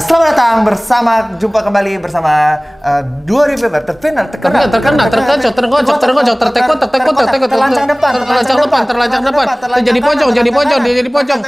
selamat datang bersama jumpa kembali bersama uh, dua reviewer terkenal, terkenal, terkenal, terkocok, terkocok, terkocok, tertekot, tertekot, tertekot, terlancang depan, terlancang depan, terlancang depan, jadi pocong, jadi pocong, dia jadi pocong,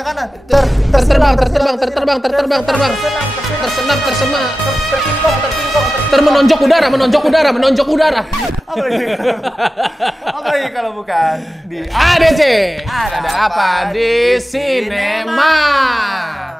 terterbang, terterbang, terterbang, terterbang, terbang, tersenap, tersemak, terpingkong, terpingkong, termenonjok udara, menonjok udara, menonjok udara. Apalagi kalau bukan di ADC. Ada apa di sinema?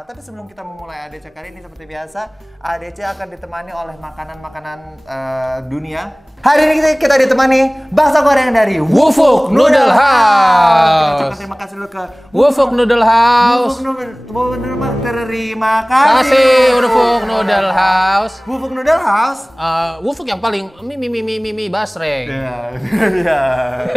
Tapi sebelum kita memulai ADC kali ini seperti biasa, ADC akan ditemani oleh makanan-makanan eh, dunia. Hari ini kita, kita ditemani bakso goreng dari Wufuk Noodle House. Ucapkan terima kasih dulu ke Wufuk Noodle House. Wufuk Noodle Noodle- Terima Kasih kasih. Wufuk Noodle House. Wufuk Noodle House. Eh, Wufuk yang paling mi mi mi mi mi, mi basreng. Ya, ya.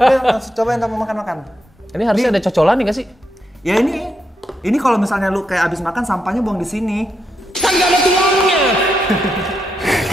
Ya, langsung cobain untuk makan-makan. Ini harusnya ada cocolan nih gak sih? Ya ini, ini kalau misalnya lu kayak abis makan sampahnya buang di sini. Kan gak ada tulangnya.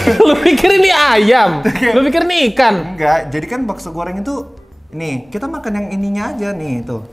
lu pikir ini ayam? Lu pikir ini ikan? Enggak, jadi kan bakso goreng itu nih, kita makan yang ininya aja nih tuh.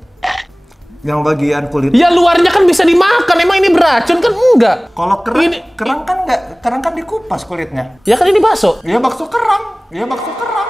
Yang bagian kulit. Ya luarnya kan bisa dimakan, emang ini beracun kan enggak? Kalau kerang, Ini- kerang kan enggak, kerang kan dikupas kulitnya. Ya kan ini bakso. Ya bakso kerang, ya bakso kerang.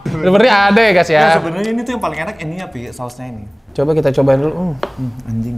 Sebenarnya ada ya guys Ya, ya. sebenarnya ini tuh yang paling enak ininya pi sausnya ini. Coba kita cobain dulu. Hmm, Hmm, anjing.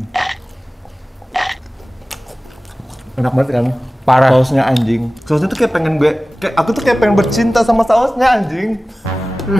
Enak banget kan? Parah. Sausnya anjing. Sausnya tuh kayak pengen gue, kayak aku tuh kayak pengen bercinta sama sausnya anjing.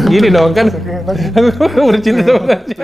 Gini dong kan. Aku bercinta sama anjing.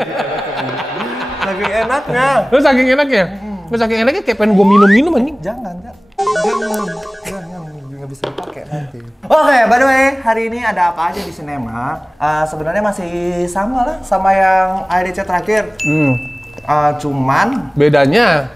Saking enaknya. Lu saking enaknya. Lu saking enaknya kayak pengen gua minum-minum anjing. Jangan, jangan. Jangan, jangan, nggak bisa dipakai nanti. Oke, by the way, hari ini ada apa aja di sinema? Eh, sebenarnya masih sama lah sama yang ADC terakhir. Hmm. Eh, cuman Bedanya.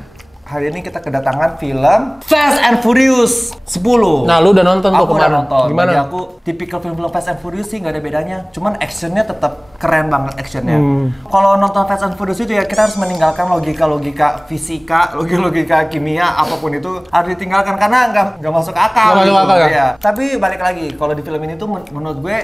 Hari ini kita kedatangan film Fast and Furious 10. Nah, lu udah nonton tuh aku udah kemarin. nonton. Gimana? Bagi aku tipikal film-film Fast and Furious sih nggak ada bedanya. Cuman actionnya tetap keren banget actionnya. Hmm. Kalau nonton Fast and Furious itu ya kita harus meninggalkan logika-logika fisika, logika-logika kimia apa pun itu harus ditinggalkan karena nggak nggak masuk akal. Masuk gitu. akal, ya? Iya. Tapi balik lagi kalau di film ini tuh men- menurut gue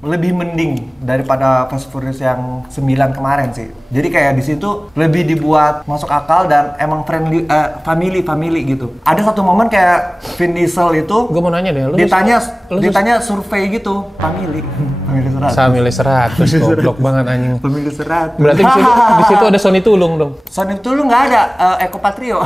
lebih mending daripada Fast Furious yang 9 kemarin sih. Jadi kayak di situ lebih dibuat masuk akal dan emang friendly eh, family family gitu. Ada satu momen kayak Vin Diesel itu Gua mau nanya deh, lu ditanya lu- ditanya survei gitu family family serat Sambil 100 goblok banget anjing. family serat Berarti di situ, di situ ada Sony Tulung dong. Sonic tuh lu nggak ada eh, Eko Patrio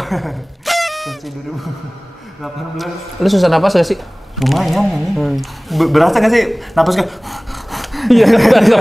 Versi 2018 Lu susah napas gak sih? Lumayan ini. Be- berasa nggak sih napas kayak Iya.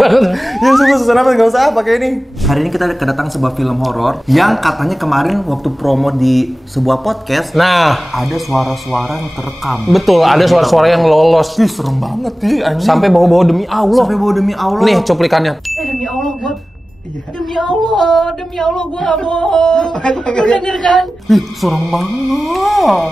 ya semua susah napas nggak usah pakai ini. Hari ini kita kedatangan sebuah film horor yang katanya kemarin waktu promo di sebuah podcast nah, ada suara-suara yang terekam. Betul ada suara-suara yang lolos. Ih, serem banget sih sampai bau-bau demi Allah. sampai bawa demi Allah. Nih cuplikannya. Eh demi Allah gua Demi Allah, demi Allah gua gak bohong. Lu denger kan? Ih, serem banget.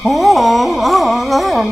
Oh, oh,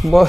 oh.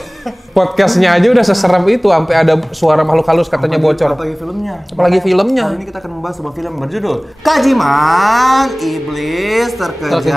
Podcastnya aja udah seserem itu sampai ada suara makhluk halus katanya bocor. Apalagi filmnya. Apalagi filmnya. Hari ini kita akan membahas sebuah film berjudul Kajiman Iblis Penagih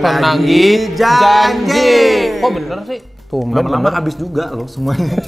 penagih, Janji. janji. Kok bener sih? Tumben Lama-lama habis juga loh semuanya.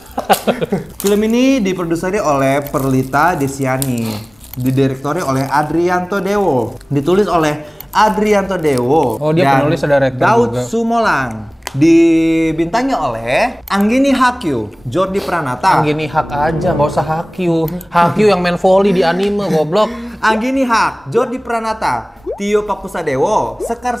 film ini diproduksi oleh Perlita Desiani, didirektori oleh Adrianto Dewo, ditulis oleh Adrianto Dewo. Oh, dia dan penulis dan Daud juga. Sumolang. Dibintangi oleh Anggini Hakyu, Jordi Pranata, Gini hak aja, nggak usah Hakyu. Hakyu yang main volley di anime, goblok. Anggini Hak, Jordi Pranata, Tio Pakusadewo, Sekar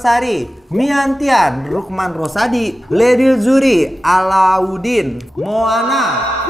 Sari, Miantian, Rukman Rosadi, Ledil Zuri, Alauddin, Moana,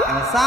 Elsa,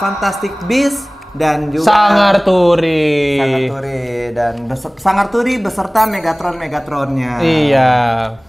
Fantastic Beasts, dan juga Sangar Turi. Sangar Turi dan beser- Sangar Turi beserta Megatron Megatronnya. Iya.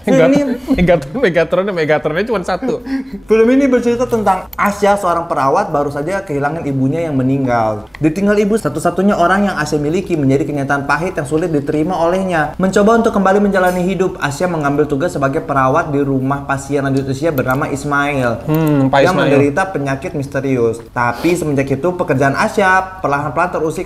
Film ini- Megatron, Megatronnya, Megatronnya cuma satu. Film ini bercerita tentang Asya, seorang perawat baru saja kehilangan ibunya yang meninggal. Ditinggal ibu satu-satunya orang yang Asya miliki menjadi kenyataan pahit yang sulit diterima olehnya. Mencoba untuk kembali menjalani hidup, Asya mengambil tugas sebagai perawat di rumah pasien lanjut usia bernama Ismail. Hmm, Pak yang Ismail. menderita penyakit misterius. Tapi semenjak itu pekerjaan Asya perlahan-lahan terusik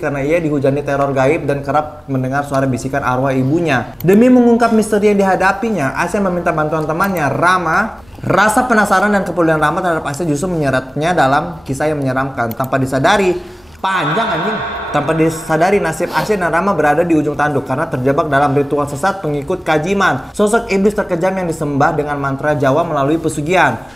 karena ia dihujani teror gaib dan kerap mendengar suara bisikan arwah ibunya. Demi mengungkap misteri yang dihadapinya, Asya meminta bantuan temannya Rama Rasa penasaran dan kepedulian Rama terhadap Asya justru menyeretnya dalam kisah yang menyeramkan. Tanpa disadari, Panjang anjing. Tanpa disadari nasib Asya dan Rama berada di ujung tanduk karena terjebak dalam ritual sesat pengikut Kajiman. Sosok iblis terkejam yang disembah dengan mantra Jawa melalui pesugihan.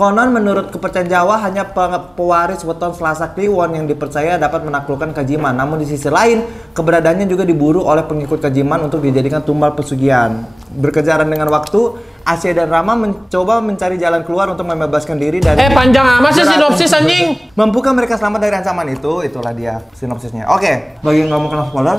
Konon menurut kepercayaan Jawa hanya pe- pewaris weton Selasa Kliwon yang dipercaya dapat menaklukkan Kajiman. Namun di sisi lain, keberadaannya juga diburu oleh pengikut Kajiman untuk dijadikan tumbal pesugihan. Berkejaran dengan waktu, Asya dan Rama mencoba mencari jalan keluar untuk membebaskan diri dari Eh panjang amat sih sinopsis anjing. Mampukah mereka selamat dari ancaman itu? Itulah dia sinopsisnya. Oke, bagi yang nggak mau kena spoiler,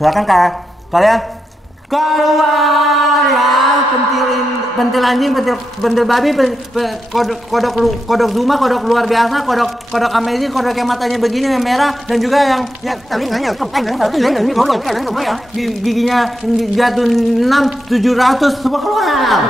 silakan kak kalian keluar ya. Pentil pentil anjing pentil pentil babi pen- pe- kodok kodok lu- kodok zuma kodok luar biasa kodok kodok amazing kodok yang matanya begini yang merah dan juga yang ya telinganya kepanjang satu dan ini kodok kalian semua ya. Gi- giginya jatuh enam tujuh ratus semua keluar.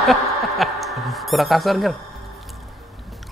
Kurang kasar kan?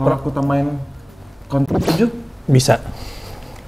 kalau aku tambahin konten tujuh? Bisa.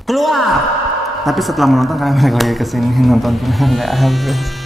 keluar. Tapi setelah menonton kalian balik lagi ke sini nonton nggak habis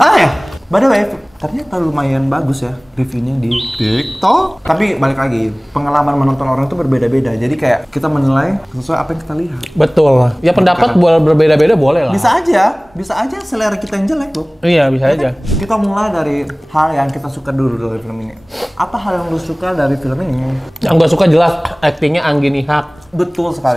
ah ya. By the way ternyata lumayan bagus ya reviewnya di TikTok. Tapi balik lagi pengalaman menonton orang itu berbeda-beda. Jadi kayak kita menilai sesuai apa yang kita lihat. Betul. Ya pendapat boleh berbeda-beda boleh lah. bisa aja. Bisa aja selera kita yang jelek bro Iya bisa aja. kita mulai dari hal yang kita suka dulu dari film ini. Apa hal yang lu suka dari film ini? Yang gue suka jelas aktingnya Anggini Hak betul sekali.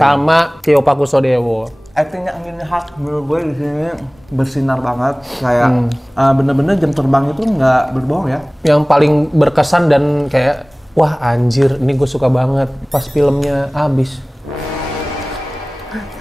Sama Tio Pakusadewo. Actingnya Angin Hak menurut gue di sini bersinar banget kayak uh, bener-bener jam terbang itu nggak berbohong ya Yang paling berkesan dan kayak wah anjir ini gue suka banget pas filmnya habis.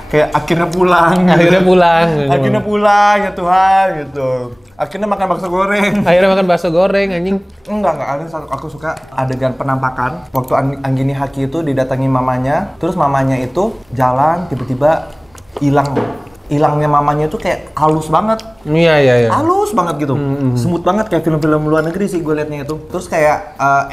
kayak akhirnya pulang gitu. Akhirnya pulang. akhirnya pulang ya Tuhan gitu akhirnya makan bakso goreng Akhirnya makan bakso goreng anjing. enggak enggak ada satu aku suka adegan penampakan waktu Ang- Anggini Haki itu didatangi mamanya terus mamanya itu jalan tiba-tiba hilang hilangnya mamanya itu kayak halus banget Iya iya iya. halus banget gitu, smooth banget kayak film-film luar negeri sih gue liatnya itu. Terus kayak eh,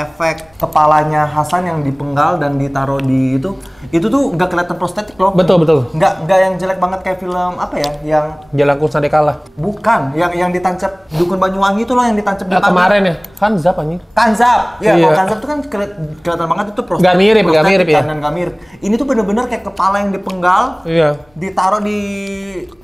efek kepalanya Hasan yang dipenggal dan ditaruh di itu, itu tuh nggak kelihatan prostetik loh. Betul betul. Nggak nggak yang jelek banget kayak film apa ya, yang Jalan Kusnade kalah. bukan, yang yang ditancap dukun Banyuwangi itu loh yang ditancap di pagar. kemarin ya, kan Zap anjing. Kanzap, ya Iya. kalau Kanzap tuh kan keli- kelihatan banget itu prostetik. Nggak mirip, prostetik mirip ya. nggak mirip. Ini tuh bener-bener kayak kepala yang dipenggal, Iya. ditaruh di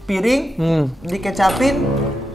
piring, Hmm. dikecapin,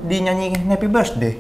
dinyanyi Happy Birthday.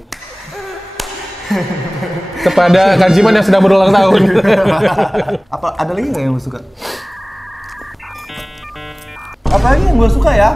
Kepada Kajiman yang sedang berulang tahun. Apa ada lagi nggak yang lu suka? Apa lagi yang gue suka ya?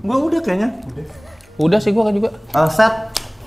Gue udah kayaknya. Udah sih gua kan juga. Eh, set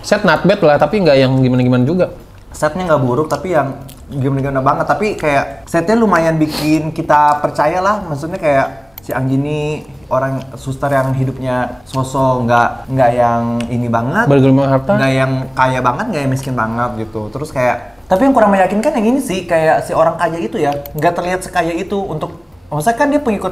Set not bad lah, tapi nggak yang gimana-gimana juga. setnya nggak buruk tapi yang gimana-gimana banget tapi kayak setnya lumayan bikin kita percaya lah maksudnya kayak si Anggini orang suster yang hidupnya sosok nggak nggak yang ini banget Bergelimang harta. nggak yang kaya banget nggak yang miskin banget gitu terus kayak tapi yang kurang meyakinkan yang ini sih kayak si orang kaya itu ya nggak terlihat sekaya itu untuk maksudnya kan dia pengikut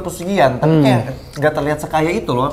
pesugihan tapi Hmm. kayak nggak terlihat sekaya itu loh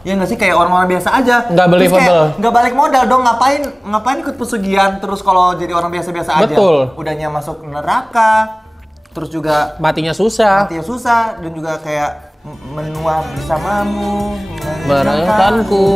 Ya nggak sih kayak orang-orang biasa aja. Nggak kayak believable. nggak balik modal dong ngapain ngapain ikut pesugihan terus kalau jadi orang biasa-biasa aja. Betul. Udahnya masuk neraka. Terus juga Matinya susah. mati yang susah dan juga kayak menua bersamamu. Barangkanku,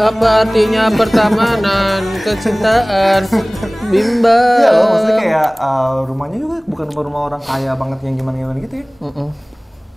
apa artinya pertemanan, kecintaan, bimbang. Iya loh, maksudnya kayak uh, rumahnya juga bukan rumah-rumah orang kaya banget yang gimana-gimana gitu ya. Mm-mm.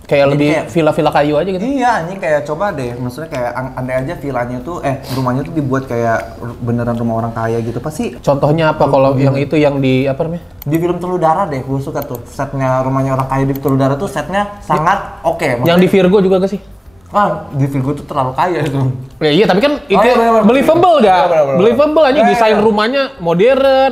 Kayak lebih kayak- villa-villa kayu aja gitu. Iya, anjing kayak coba deh, maksudnya kayak andai aja villanya tuh, eh rumahnya tuh dibuat kayak beneran rumah orang kaya gitu, pasti Contohnya apa kalau yang itu yang di apa namanya? di film Telur Darah deh, gue suka tuh setnya rumahnya orang kaya di Telur Darah tuh setnya sangat oke. Yang di Virgo juga gak sih? ah di Virgo tuh terlalu kaya itu. Ya, iya, tapi kan itu iya, bener, bener. believable gak? Iya, bener, bener. Believable anjing Iya, desain iya. rumahnya modern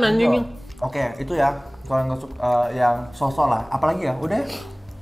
anjing. Oke, itu ya. Kalau yang, eh, yang sosok lah, apalagi ya, udah.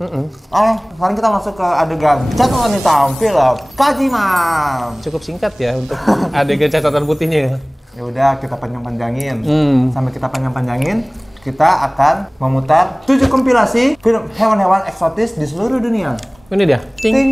Ya? Mm-mm. Oh, sekarang kita masuk ke adegan catatan hitam film Kajiman. Cukup singkat ya untuk adegan catatan putihnya ya. Ya udah, kita panjang-panjangin. Hmm. Sampai kita panjang-panjangin, kita akan memutar tujuh kompilasi film hewan-hewan eksotis di seluruh dunia. Ini dia. Ting. Ting.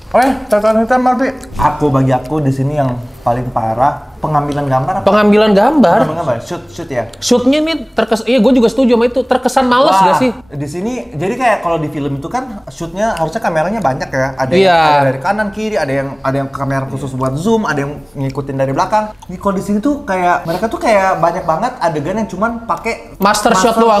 Oke, catatan hitam Marpi. Aku bagi aku di sini yang paling parah pengambilan gambar apa? Pengambilan gambar, Pengambilan gambar, shoot shoot ya. shootnya nih terkes, iya gue juga setuju sama itu terkesan males Wah, gak sih? Di sini jadi kayak kalau di film itu kan shootnya harusnya kameranya banyak ya. Ada yang Iya. ada dari kanan kiri, ada yang ada yang kamera khusus buat zoom, ada yang ngikutin dari belakang. Di kalau di sini tuh kayak mereka tuh kayak banyak banget adegan yang cuman pakai Master shot doang.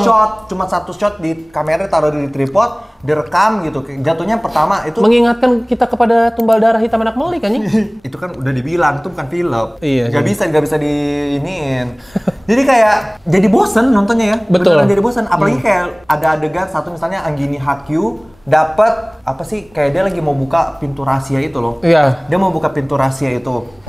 shot, cuma satu shot di kamera taruh di tripod, direkam gitu. Jatuhnya pertama itu Mengingatkan kita kepada tumbal darah hitam anak melik anjing. itu kan udah dibilang itu bukan film. Iya Gak bisa, gak bisa diiniin. jadi kayak jadi bosen nontonnya ya. Betul. Beneran jadi bosen. Apalagi kayak ada adegan satu misalnya Anggini Hakyu dapat apa sih kayak dia lagi mau buka pintu rahasia itu loh. Iya. Dia mau buka pintu rahasia itu.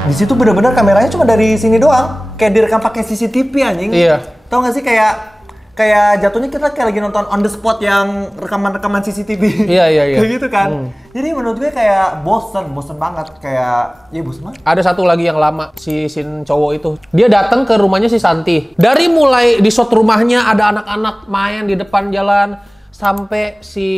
Di situ bener-bener kameranya cuma dari sini doang. Kayak direkam pakai CCTV anjing. Iya. Tau gak sih kayak kayak jatuhnya kita kayak lagi nonton on the spot yang rekaman-rekaman CCTV. Iya, iya, iya. kayak gitu kan. Jadi menurut gue kayak bosen, bosen banget kayak ya bosen banget. Ada satu lagi yang lama si sin cowok itu. Dia datang ke rumahnya si Santi. Dari mulai di shot rumahnya ada anak-anak main di depan jalan sampai si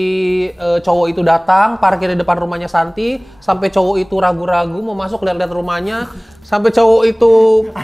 eh, cowok itu datang parkir di depan rumahnya Santi sampai cowok itu ragu-ragu mau masuk lihat-lihat rumahnya sampai cowok itu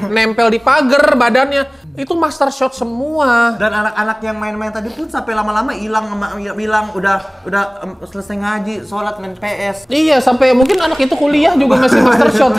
nempel di pagar badannya itu master shot semua Dan anak-anak yang main-main tadi pun sampai lama-lama hilang hilang udah udah em, selesai ngaji, sholat main PS. Iya, sampai mungkin anak itu kuliah juga masih master shot.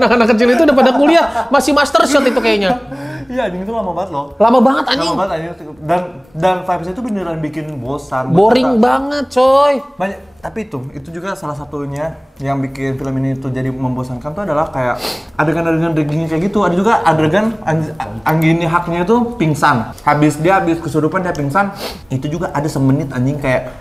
Anak-anak kecil itu udah pada kuliah, masih master shot itu kayaknya. Iya, anjing itu lama banget loh. Lama banget anjing. Lama banget anjing. Dan dan vibes itu beneran bikin bosan. Boring banget, coy. banyak tapi itu itu juga salah satunya yang bikin film ini tuh jadi membosankan tuh adalah kayak adegan-adegan daging kayak gitu. Ada juga adegan Ang- Anggini haknya itu pingsan. Habis dia habis kesurupan dia pingsan. Itu juga ada semenit anjing kayak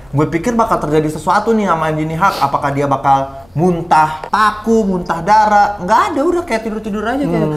gue pikir bakal terjadi sesuatu nih sama Anggini hak. Apakah dia bakal muntah paku muntah darah? Nggak ada udah kayak tidur-tidur aja kayak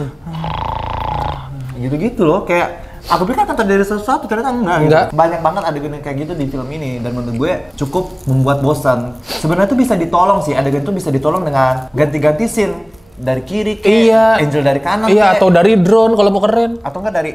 gitu-gitu loh kayak aku pikir akan terjadi sesuatu ternyata enggak, gitu. Enggak. banyak banget adegan yang kayak gitu di film ini dan menurut gue cukup membuat bosan sebenarnya tuh bisa ditolong sih adegan tuh bisa ditolong dengan ganti-ganti scene dari kiri ke Iya. angel dari kanan Iya, kek. atau dari drone kalau mau keren. atau enggak dari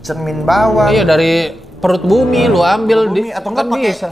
cermin bawah Iya, dari perut bumi lu ambil bumi, di atau enggak kan pakai bisa.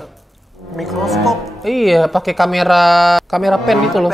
mikroskop Iya, pakai kamera kamera pen itu loh.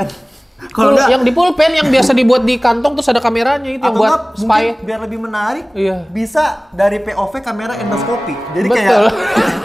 Kalau enggak- yang di pulpen yang biasa dibuat di kantong terus ada kameranya itu yang buat enggak spy. mungkin biar lebih menarik Iya. bisa dari POV kamera endoskopi jadi Betul. kayak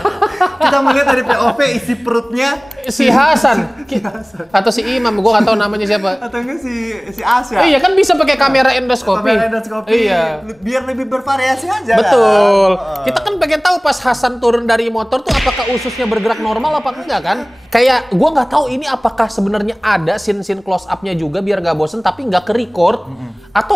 kita melihat dari POV isi perutnya Si Hasan Ki- atau si Imam, gua nggak tahu namanya siapa. atau enggak si si Asia Iya kan bisa pakai kamera endoskopi. kamera endoskopi Iya. biar lebih bervariasi aja Betul. kan? Kita kan pengen tahu pas Hasan turun dari motor tuh apakah ususnya bergerak normal apa enggak kan? Kayak gua nggak tahu ini apakah sebenarnya ada scene-scene close up-nya juga biar nggak bosen tapi nggak ke record atau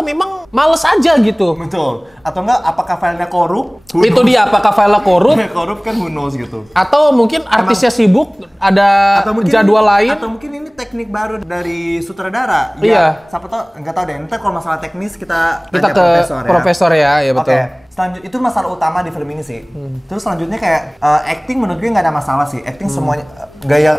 memang males aja gitu. betul atau enggak apakah filenya korup Itu knows? dia apakah file korup korup kan who knows gitu atau mungkin artisnya sibuk ada jadwal lain. atau mungkin ini teknik baru dari sutradara Iya. ya, siapa tau nggak tahu deh ntar kalau masalah teknis kita Kita ke profesor ya. profesor ya, ya betul. Oke, selanjut itu masalah utama di film ini sih. Terus selanjutnya kayak eh, acting menurut gue nggak ada masalah sih. Acting semuanya eh, gaya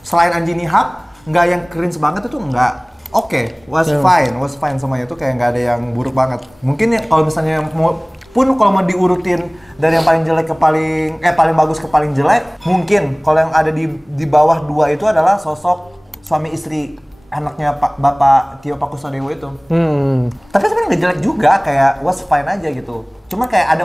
selain Anjini Hak nggak yang cringe banget itu nggak. Oke, was fine, was fine semuanya itu kayak nggak ada yang buruk banget. Mungkin ya kalau misalnya mau pun kalau mau diurutin dari yang paling jelek ke paling eh paling bagus ke paling jelek, mungkin kalau yang ada di di bawah dua itu adalah sosok suami istri anaknya Pak Bapak Tio Pakusadewo itu. Hmm. Tapi sebenarnya nggak jelek juga, kayak was fine aja gitu. Cuma kayak ada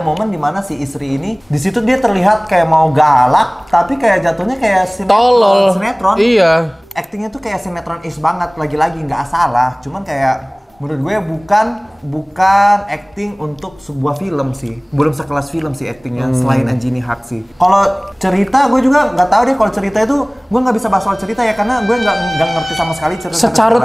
momen di mana si istri ini di situ dia terlihat kayak mau galak, tapi kayak jatuhnya kayak sinetron. Tolol. Sinetron. Iya. Actingnya tuh kayak sinetron is banget, lagi-lagi nggak salah. Cuman kayak menurut gue bukan bukan acting untuk sebuah film sih. Belum sekelas film sih actingnya Hmm. selain Anjini Hak sih. Kalau cerita gue juga nggak tahu deh kalau cerita itu gue nggak bisa bahas soal cerita ya karena gue nggak ngerti sama sekali cerita. Secarut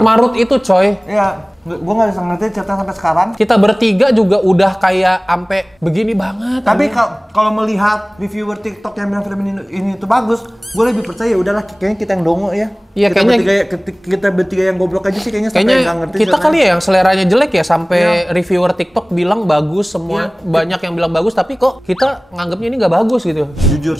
marut itu coy. Iya, gue nggak bisa ngerti cerita sampai sekarang. Kita bertiga juga udah kayak ampe begini banget. Tapi anjing. kal- kalau melihat reviewer TikTok yang bilang film ini, ini tuh bagus, gue lebih percaya ya udahlah kayaknya kita yang dongo ya. Iya, kita kayaknya- bertiga, kita bertiga yang goblok aja sih kayaknya sampai Kayaknya nggak ngerti. kita kali ya yang seleranya jelek ya sampai Iya. reviewer TikTok bilang bagus semua banyak yang bilang bagus tapi kok kita nganggapnya ini nggak bagus gitu. Jujur,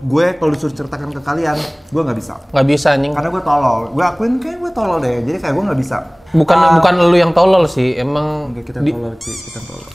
gue kalau disuruh ceritakan ke kalian, gue nggak bisa. Nggak bisa anjing. Karena gue tolol. Gue akuin kayak gue tolol deh. Jadi kayak gue nggak bisa. Bukan Ah, bukan lu yang tolol sih, emang Enggak, kita di- tolol, kita tolol.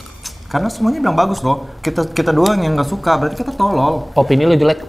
Karena semuanya bilang bagus loh. Kita kita doang yang nggak suka, berarti kita tolol. opini lu jelek.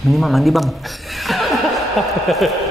Minimal mandi bang.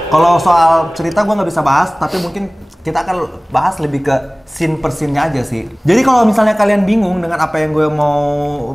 Kalau soal cerita gue nggak bisa bahas, tapi mungkin kita akan bahas lebih ke scene per scene-nya aja sih. Jadi kalau misalnya kalian bingung dengan apa yang gue mau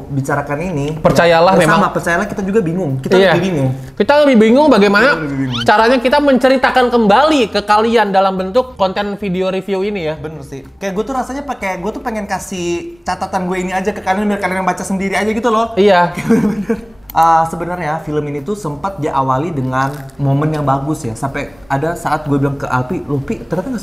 bicarakan ini, Percayalah ya, memang. sama percayalah kita juga bingung. Kita Iya. lebih bingung. Kita lebih bingung bagaimana Kita lebih bingung. caranya kita menceritakan kembali ke kalian dalam bentuk konten video review ini ya. Bener sih. Kayak gue tuh rasanya pakai gue tuh pengen kasih catatan gue ini aja ke kalian biar kalian yang baca sendiri aja gitu loh. Iya. Ah, sebenarnya film ini tuh sempat diawali dengan momen yang bagus ya. Sampai ada saat gue bilang ke Alpi, "Loh, Pi, ternyata nggak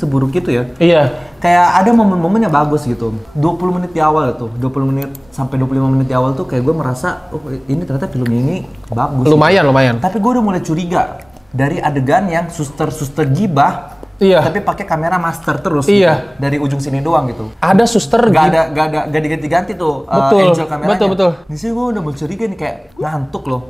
seburuk itu ya." Iya. Kayak ada momen-momen yang bagus gitu. 20 menit di awal tuh, 20 menit sampai 25 menit di awal tuh kayak gue merasa, "Oh, ini ternyata film ini bagus." Lumayan, lumayan. Tapi gue udah mulai curiga dari adegan yang suster-suster gibah Iya. tapi pakai kamera master terus Iya. gitu. dari ujung sini doang gitu. Ada suster Gak gitu. ada, gak ada, gak diganti-ganti tuh uh, Betul, angel kameranya. betul, betul. Di sini gue udah mau curiga nih kayak ngantuk loh.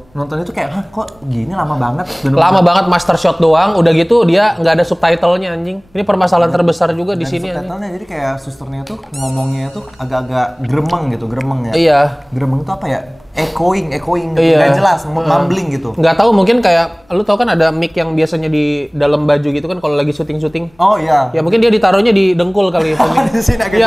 Nonton itu kayak, hah kok gini lama banget. Bener-bener. Lama banget master shot doang, udah gitu dia nggak ada subtitlenya anjing. Ini permasalahan terbesar juga di Dan sini subtitlenya jadi kayak susternya tuh ngomongnya tuh agak-agak gremeng gitu, gremeng ya. Iya. Gremeng tuh apa ya? Echoing, echoing, Iya. nggak jelas, mumbling gitu. Nggak tahu mungkin kayak lu tau kan ada mic yang biasanya di dalam baju gitu kan kalau lagi syuting-syuting. Oh iya. Ya mungkin dia ditaruhnya di dengkul kali itu. Oh, di sini agak Iya,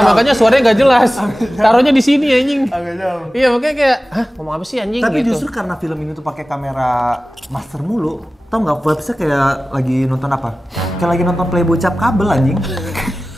makanya suaranya nggak jelas. Taruhnya di sini anjing. Agak jauh. Iya, makanya kayak, hah ngomong apa sih anjing Tapi gitu. justru karena film ini tuh pakai kamera master mulu, tau nggak vibesnya kayak lagi nonton apa? Kayak lagi nonton Playboy cap kabel anjing.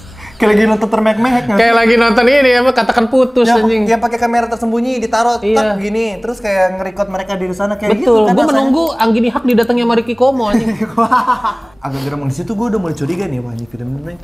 kayak lagi nonton termehek-mehek? Kayak lagi nonton ini apa katakan putus yang, anjing. yang pakai kamera tersembunyi ditaruh Iya. tak gini terus kayak nge-record mereka di sana kayak Betul, gitu kan gue menunggu Anggini Hak didatangnya Mariki Komo anjing. agak geremeng di situ gue udah mulai curiga nih wah ini film ini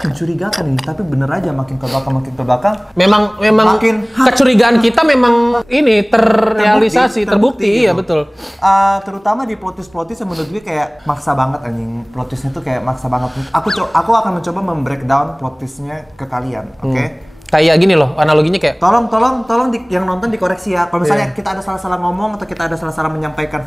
mencurigakan ini tapi bener aja makin ke belakang makin ke belakang Memang memang Makin- kecurigaan kita memang ini terrealisasi, terbukti, iya gitu. betul. Uh, terutama di plot twist plot twist yang menurut gue kayak maksa banget anjing plot twistnya tuh kayak maksa banget aku aku akan mencoba membreakdown plot twistnya ke kalian oke Hmm. Kayak gini loh, analoginya kayak Tolong, tolong, tolong di- yang nonton dikoreksi ya. Kalau misalnya Iya. kita ada salah-salah ngomong atau kita ada salah-salah menyampaikan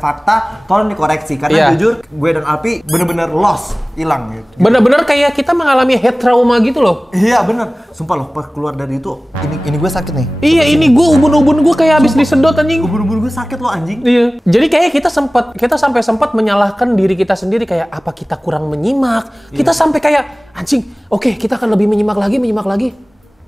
fakta, tolong dikoreksi. Karena Iya. jujur, gue dan Alpi bener-bener lost, hilang gitu. bener-bener kayak kita mengalami head trauma gitu loh. Iya bener, sumpah loh pas keluar dari itu, ini ini gue sakit nih. Iya ini gue ubun-ubun gue kayak habis disedot anjing. Ubun-ubun gue sakit loh anjing. Iya. Jadi kayak kita sempat kita sampai sempat menyalahkan diri kita sendiri kayak apa kita kurang menyimak. Kita sampai kayak anjing, oke kita akan lebih menyimak lagi, menyimak lagi.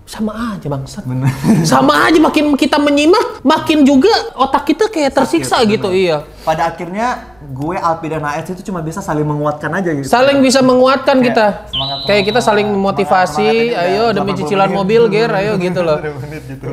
Sama aja bangsat. Bener. Sama aja makin kita menyimak, makin juga otak kita kayak tersiksa Sakit, gitu, bener. iya. Pada akhirnya gue, Alpi dan AS itu cuma bisa saling menguatkan aja gitu. Saling bisa menguatkan Kayak kita. semangat, Kayak kita saling memotivasi, semangat, ayo demi 80 cicilan menit. mobil, Ger, ayo gitu loh. 20 menit gitu.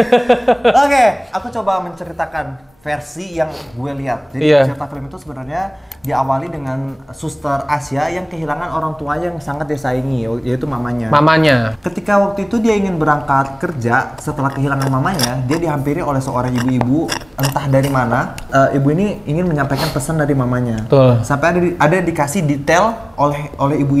Oke, aku coba menceritakan versi yang gue lihat. Jadi Iya. cerita film itu sebenarnya diawali dengan suster Asia yang kehilangan orang tuanya yang sangat disayangi, yaitu mamanya. Mamanya. Ketika waktu itu dia ingin berangkat kerja setelah kehilangan mamanya, dia dihampiri oleh seorang ibu-ibu entah dari mana. Eh, ibu ini ingin menyampaikan pesan dari mamanya. Betul. Sampai ada di- ada dikasih detail oleh oleh ibu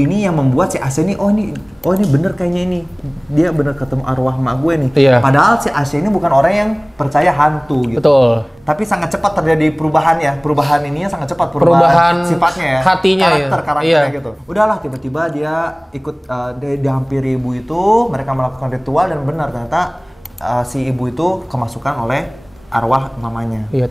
ini yang membuat si Asia ini oh ini oh ini bener kayaknya ini dia bener ketemu arwah mak gue nih. Iya. Padahal si Asia ini bukan orang yang percaya hantu gitu. Betul. Tapi sangat cepat terjadi perubahan ya. Perubahan ininya sangat cepat Perubahan sifatnya ya. hatinya ya. karakter, karakternya Iya. gitu. Udahlah tiba-tiba dia ikut uh, dia dihampiri ibu itu, mereka melakukan ritual dan benar ternyata uh, si ibu itu kemasukan oleh arwah mamanya. Iya,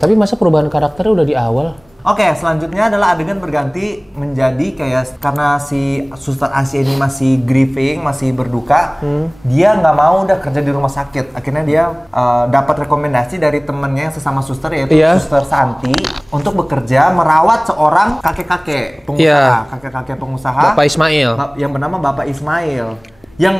tapi masa perubahan karakternya udah di awal? Oke, selanjutnya adalah adegan berganti menjadi kayak karena si suster Asia ini masih grieving, masih berduka, Hmm. dia nggak mau udah kerja di rumah sakit. Akhirnya dia uh, dapat rekomendasi dari temennya yang sesama suster yaitu Iya. suster Santi untuk bekerja merawat seorang kakek-kakek pengusaha, Iya. kakek-kakek pengusaha Bapak Ismail. Yang bernama Bapak Ismail. Yang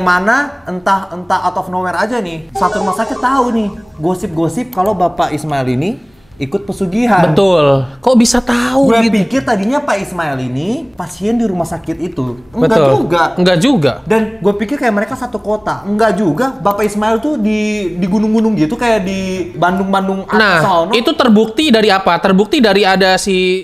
mana entah entah out of nowhere aja nih, satu rumah sakit tahu nih gosip-gosip kalau Bapak Ismail ini ikut pesugihan. Betul. Kok bisa tahu Gue gitu? pikir tadinya Pak Ismail ini pasien di rumah sakit itu. Enggak Betul. juga. Enggak juga. Dan gue pikir kayak mereka satu kota. Enggak juga. Bapak Ismail tuh di di gunung-gunung gitu kayak di Bandung-Bandung Nah, sono. itu terbukti dari apa? Terbukti dari ada si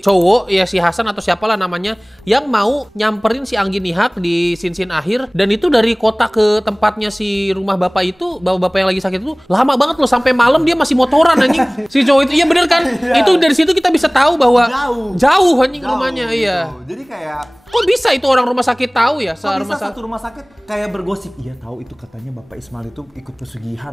cowok, ya si Hasan atau siapalah namanya, yang mau nyamperin si Anggi Nihak di sin-sin akhir, dan itu dari kota ke tempatnya si rumah bapak itu, bapak-bapak yang lagi sakit itu, lama banget loh, sampai malam dia masih motoran anjing. si cowok itu, iya bener kan? Iya. Itu dari situ kita bisa tahu bahwa Jauh. jauh anjing Jauh rumahnya, gitu. iya. Jadi kayak Kok bisa itu orang rumah sakit tahu ya? Kok bisa sakit. satu rumah sakit kayak bergosip iya tahu itu katanya bapak Ismail itu ikut pesugihan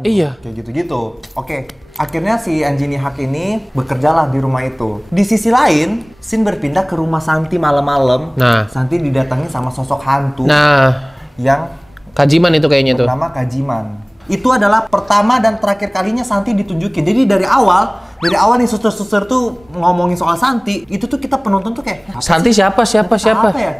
Iya. kayak gitu-gitu oke akhirnya si Anjini Hak ini bekerjalah di rumah itu di sisi lain Sin berpindah ke rumah Santi malam-malam Nah. Santi didatangi sama sosok hantu Nah, yang Kajiman itu kayaknya tuh. bernama Kajiman. Itu adalah pertama dan terakhir kalinya Santi ditunjukin. Jadi dari awal, dari awal nih suster-suster tuh ngomongin soal Santi, itu tuh kita penonton tuh kayak "Apa Santi sih? siapa siapa siapa? Apa ya?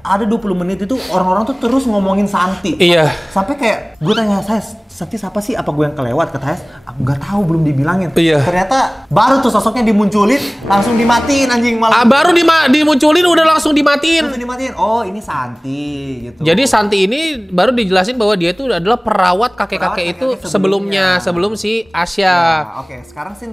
Ada 20 menit itu orang-orang tuh terus ngomongin Santi. Iya. Sampai kayak gue tanya saya Santi siapa sih? Apa gue yang kelewat? Kata saya, "Ah, nggak tahu belum dibilangin. Iya. Ternyata baru tuh sosoknya dimunculin, langsung dimatiin anjing malah. Ah, baru dima- dimunculin udah langsung dimatiin. Langsung dimatiin. Oh ini Santi gitu. Jadi Santi ini baru dijelasin bahwa dia itu adalah perawat kakek-kakek itu sebelumnya, sebelumnya. sebelum si Asia. Nah, Oke, sekarang scene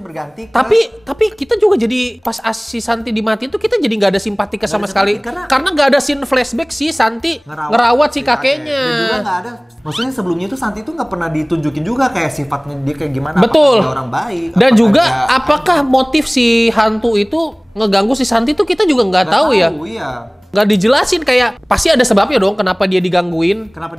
berganti. Tapi tapi kita juga jadi pas As- si Santi dimatiin tuh kita jadi nggak ada simpati ke sama sekali karena- karena nggak ada scene flashback si Santi ngerawat, si kakek. kakeknya. Dan juga nggak ada. Maksudnya sebelumnya itu Santi itu nggak pernah ditunjukin juga kayak sifatnya dia kayak gimana. Betul. Apakah dia orang baik. Dan apakah juga dia- apakah motif si hantu itu ngeganggu si Santi itu kita juga nggak Nggak tahu ya. Iya. Nggak dijelasin kayak pasti ada sebabnya dong kenapa dia digangguin, Kenapa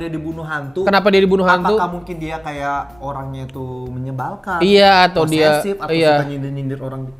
dia dibunuh hantu? kenapa dia dibunuh hantu. Apakah mungkin dia kayak orangnya itu menyebalkan? Iya, atau dia- posesif, atau iya. suka nyindir-nyindir orang?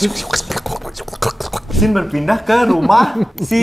Sin berpindah ke rumah si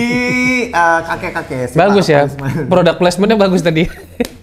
eh, kakek-kakek. si Bagus ya. Produk placementnya bagus tadi.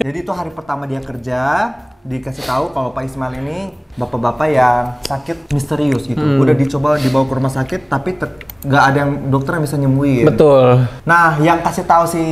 Jadi itu hari pertama dia kerja, dikasih tahu kalau Pak Ismail ini bapak-bapak yang sakit misterius gitu. Hmm. Udah dicoba dibawa ke rumah sakit, tapi nggak ada yang dokter yang bisa nyembuhin. Betul. Nah, yang kasih tahu si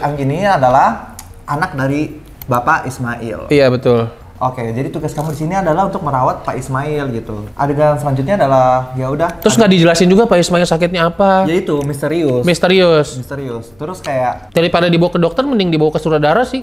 Anggi ini adalah anak dari Bapak Ismail. Iya betul. Oke, jadi tugas kamu di sini adalah untuk merawat Pak Ismail gitu. Adegan selanjutnya adalah ya udah. Terus nggak dijelasin juga Pak Ismail sakitnya apa? Yaitu misterius. Misterius. misterius. Terus kayak Daripada dibawa ke dokter, mending dibawa ke sutradara sih.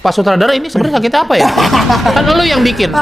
Pak sutradara ini sebenarnya sakitnya apa ya? kan lu yang bikin.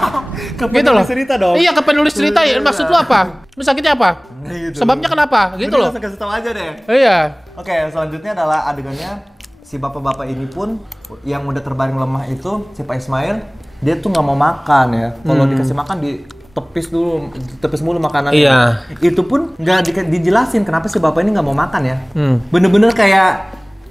ke gitu loh. cerita dong. Iya, ke penulis cerita ya. Maksud lu apa? Lu sakitnya apa? Gitu. Sebabnya kenapa? Gitu loh. kasih tahu aja deh. Iya. Oke, selanjutnya adalah adegannya si bapak-bapak ini pun yang udah terbaring lemah itu si Pak Ismail dia tuh nggak mau makan ya. Kalau dikasih makan di tepis dulu, tepis mulu makanannya. Iya. Itu pun nggak di- dijelasin kenapa si bapak ini nggak mau makan ya. Hmm. Bener-bener kayak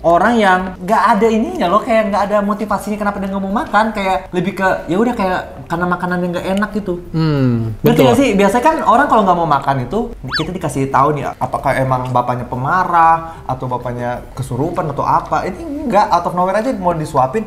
orang yang nggak ada ininya loh, kayak nggak ada motivasinya kenapa dia nggak mau makan, kayak lebih ke ya udah kayak karena makanan yang nggak enak gitu. Hmm, betul. gak sih? Biasanya kan orang kalau nggak mau makan itu kita dikasih tahu nih apakah emang bapaknya pemarah atau bapaknya kesurupan atau apa. Ini enggak out of nowhere aja mau disuapin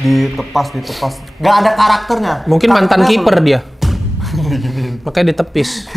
ditepas ditepas. Nggak ada karakternya. Mungkin mantan kiper dia. Makanya ditepis.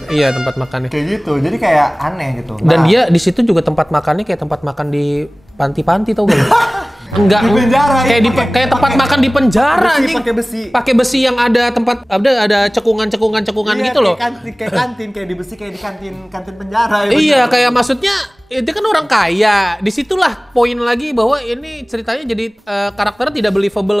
iya, tempat makannya. Kayak gitu. Jadi kayak aneh gitu. Dan Nah, dia di situ juga tempat makannya kayak tempat makan di panti-panti tau gak? Enggak, Di penjara, kayak iya, di pakai- kayak tempat pakai- makan di penjara besi, anjing. pakai besi. Pakai besi yang ada tempat ada ada cekungan-cekungan cekungan iya, gitu loh. Kayak kantin, kayak kantin, kayak di besi kayak di kantin kantin penjara. ya, Iya, bener. kayak maksudnya itu kan orang kaya. Di situlah poin lagi bahwa ini ceritanya jadi eh, karakternya tidak believable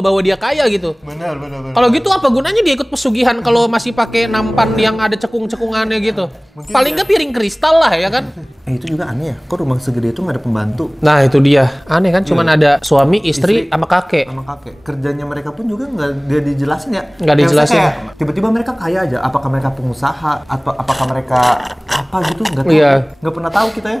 bahwa dia kaya gitu. Bener, bener, bener. Kalau gitu apa gunanya dia ikut pesugihan kalau masih pakai nampan yang ada cekung-cekungannya gitu? Mungkin Paling dia- nggak piring kristal lah ya kan? Eh itu juga aneh ya. Kok rumah segede itu nggak ada pembantu? Nah itu dia aneh kan? Cuman ada suami, istri, Istri. sama kakek. sama kakek kerjanya mereka pun juga nggak dia dijelasin ya Nggak dijelasin. kayak tiba-tiba mereka kaya aja apakah mereka pengusaha atau apakah mereka apa gitu nggak tahu Iya. nggak pernah tahu kita ya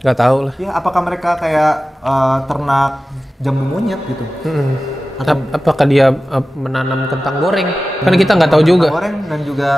Nggak tahu lah. ya apakah mereka kayak eh, ternak jambu monyet gitu Mm-mm. Atau- Ap- apakah dia eh, menanam kentang goreng? Kan kita nggak tahu juga. goreng dan juga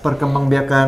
perkembangbiakan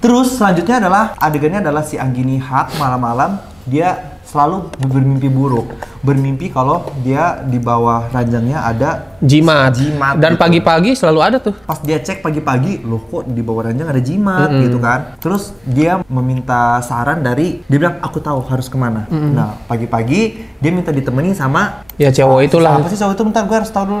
Terus selanjutnya adalah adegannya adalah si Anggini Hak malam-malam dia selalu bermimpi buruk. Bermimpi kalau dia di bawah ranjangnya ada Jimat. Jimat Dan gitu. pagi-pagi selalu ada tuh. pas dia cek pagi-pagi, loh kok di bawah ranjang ada jimat gitu kan. Terus dia meminta saran dari, dia bilang aku tahu harus ke mana. Nah pagi-pagi dia minta ditemani sama Ya cowok itulah. Apa sih cowok itu? Bentar, gue harus tahu dulu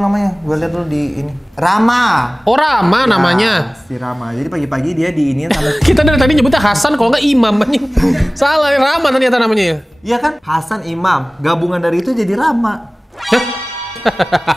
namanya. Gue lihat dulu di ini. Rama. Oh Rama namanya. Ya, si Rama. Jadi pagi-pagi dia di ini sama Kita dari tadi nyebutnya Hasan kalau nggak Imam. Salah Rama ternyata namanya ya. Iya kan? Hasan Imam. Gabungan dari itu jadi Rama. Hah?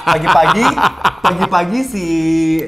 Pagi-pagi, pagi-pagi si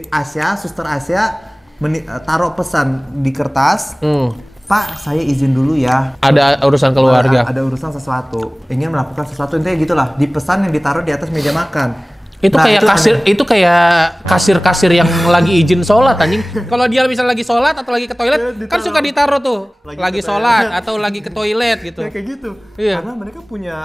Asia, suster Asia meni- eh, taruh pesan di kertas. Hmm. Pak, saya izin dulu ya. Ada urusan keluarga. Ada, ada urusan sesuatu. Ingin melakukan sesuatu intinya gitulah. Di pesan yang ditaruh di atas meja makan. Itu Nah, kayak itu kasir aneh. itu kayak kasir-kasir yang lagi izin sholat anjing. Kalau dia misalnya lagi sholat atau lagi ke toilet, kan suka ditaruh tuh. Lagi Lagi, sholat atau lagi ke toilet gitu. Ya kayak gitu. Iya. Karena mereka punya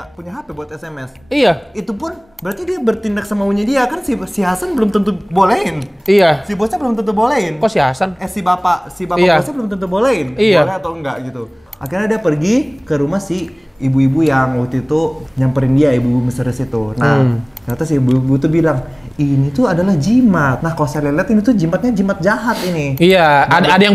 punya HP buat SMS. Iya, Itu pun berarti dia bertindak semaunya dia kan si si Hasan belum tentu bolehin. iya. Si bosnya belum tentu bolehin. Kok si Hasan? Eh si bapak si bapak Iya. bosnya belum tentu bolehin. Iya. Boleh atau enggak gitu. Akhirnya dia pergi ke rumah si ibu-ibu yang waktu itu nyamperin dia ibu-ibu misterius itu. Nah, Hmm. Ternyata si ibu-ibu tuh bilang, "Ini tuh adalah jimat." Nah, kalau saya lihat ini tuh jimatnya jimat jahat ini. Iya, ada ada yang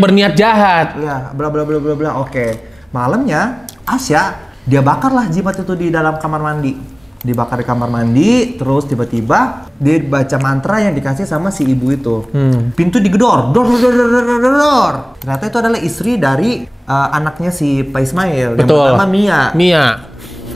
berniat jahat. Ya, bla bla bla bla bla. Oke. Malamnya Asya dia bakarlah jimat itu di dalam kamar mandi. Dibakar di kamar mandi, terus tiba-tiba dia baca mantra yang dikasih sama si ibu itu. Hmm. Pintu digedor, dor dor dor dor dor dor, dor. Ternyata itu adalah istri dari uh, anaknya si Pak Ismail yang Betul. bernama Mia. Mia.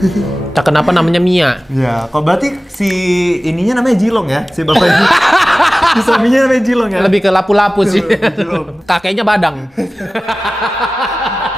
Tak kenapa namanya Mia. Ya, kalau berarti si ininya namanya Jilong ya, si bapak ini. si suaminya namanya Jilong ya. Lebih ke lapu-lapu sih. Kakeknya badang.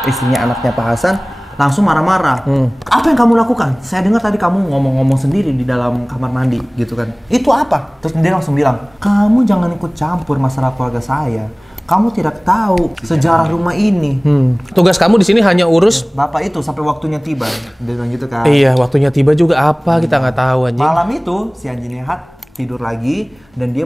istrinya anaknya Pak Hasan langsung marah-marah. Hmm. Apa yang kamu lakukan? Saya dengar tadi kamu ngomong-ngomong sendiri di dalam kamar mandi, gitu kan? Itu apa? Terus dia langsung bilang, kamu jangan ikut campur masalah keluarga saya. Kamu tidak tahu sejarah rumah ini. Hmm. Tugas kamu di sini hanya urus Bapak itu sampai waktunya tiba, dia bilang gitu kan. Iya, waktunya tiba juga apa kita nggak tahu anjing. Malam itu si Anjing Nehat tidur lagi dan dia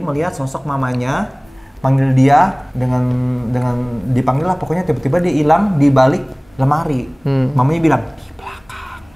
melihat sosok mamanya panggil dia dengan dengan dipanggil lah pokoknya tiba-tiba dia hilang di balik lemari. Hmm. Mamanya bilang di belakang.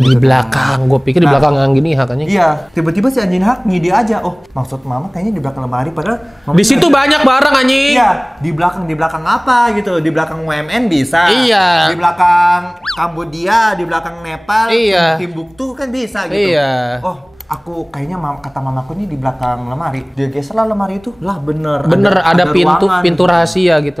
Di belakang, gue pikir di Nah. belakang yang gini hakanya. Iya, tiba-tiba si anjing hak ngide aja. Oh, maksud mama kayaknya di belakang lemari padahal Di situ banyak barang anjing. Iya, di belakang di belakang apa gitu? Di belakang UMN bisa. Iya. Di belakang Kambodia, di belakang Nepal, Iya. Timbuktu kan bisa gitu. Iya. Oh, aku kayaknya mam- kata mamaku ini di belakang lemari. Dia geser lah lemari itu. Lah bener. Bener ada, pintu ruangan. pintu rahasia gitu.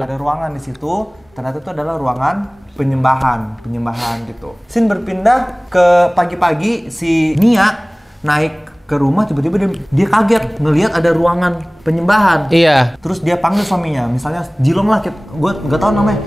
Ada ruangan di situ. Ternyata itu adalah ruangan penyembahan, penyembahan gitu. Scene berpindah ke pagi-pagi si Nia naik ke rumah tiba-tiba dia, dia kaget ngelihat ada ruangan penyembahan. Iya. Terus dia panggil suaminya, misalnya Jilong lah, gue nggak tahu namanya.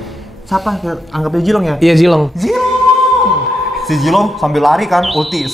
Siapa? Kita Anggap dia Jilong ya. Iya Zilong. Jilong. Si Jilong sambil lari kan, ulti.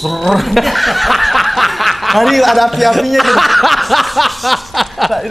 Lari ada api-apinya gitu.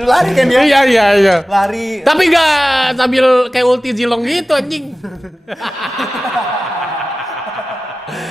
lari kan dia. Iya iya iya. Lari. Tapi nggak sambil kayak ulti Zilong gitu anjing.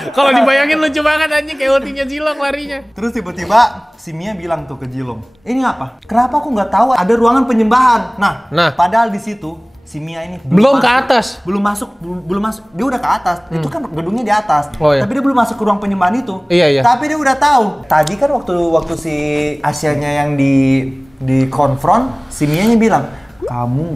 Kalau dibayangin lucu banget anjing kayak ultinya Zilong larinya. Terus tiba-tiba si Mia bilang tuh ke Jilong, ini apa? Kenapa aku nggak tahu ada ruangan penyembahan? Nah, Nah. padahal di situ si Mia ini Belum ke masuk. atas. belum masuk, belum, belum masuk. Dia udah ke atas. Itu kan gedungnya di atas. Oh, iya. Tapi dia belum masuk ke ruang penyembahan itu. Iya, iya. Tapi dia udah tahu. Tadi kan waktu waktu si Asianya yang di di konfront, si Mia nya bilang, kamu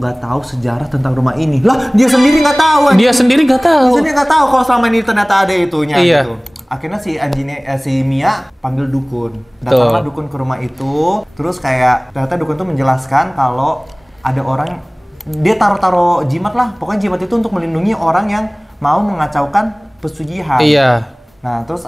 nggak tahu sejarah tentang rumah ini. Lah, dia sendiri nggak tahu. anjing. Dia sendiri nggak tahu. Dia nggak tahu kalau selama ini ternyata ada itunya Iya. gitu. Akhirnya si Anjine, eh, si Mia panggil dukun. Datanglah dukun ke rumah itu. Terus kayak ternyata dukun tuh menjelaskan kalau ada orang dia taruh-taruh jimat lah. Pokoknya jimat itu untuk melindungi orang yang mau mengacaukan pesugihan. Iya. Nah, terus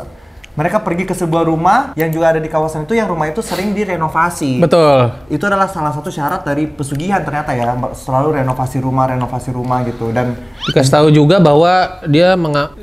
mereka pergi ke sebuah rumah yang juga ada di kawasan itu yang rumah itu sering direnovasi. Betul. Itu adalah salah satu syarat dari pesugihan ternyata ya, selalu renovasi rumah, renovasi rumah gitu dan Dikasih tahu juga bahwa dia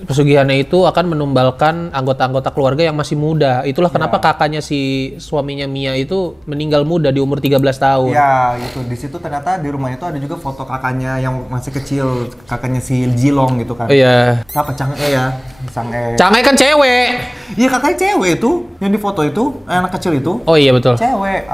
pesugihannya itu akan menumbalkan anggota-anggota keluarga yang masih muda. Itulah kenapa kakaknya si suaminya Mia itu meninggal muda di umur 13 tahun. Ya, gitu. Di situ ternyata di rumah itu ada juga foto kakaknya yang masih kecil, kakaknya si Jilong gitu kan. Iya. Siapa Chang E ya? Chang E. Cangai kan cewek. Iya, kakaknya cewek itu yang di foto itu, anak kecil itu. Oh iya betul. Cewek.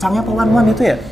Changnya apa Wan Wan itu ya?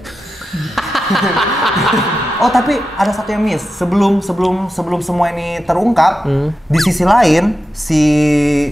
oh, tapi ada satu yang miss. Sebelum sebelum sebelum semua ini terungkap, Hmm. di sisi lain si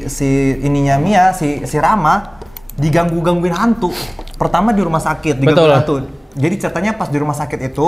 si ininya Mia, si si Rama diganggu-gangguin hantu. Pertama di rumah sakit digangguin Betul. hantu. Jadi ceritanya pas di rumah sakit itu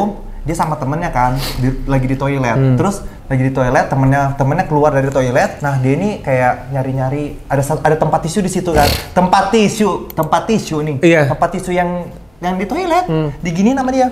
dia sama temennya kan di- lagi di toilet. Hmm. Terus lagi di toilet temennya temennya keluar dari toilet. Nah dia ini kayak nyari-nyari ada sa- ada tempat tisu di situ kan. Tempat tisu, tempat tisu nih. Iya. Tempat tisu yang yang di toilet. Digini nama dia.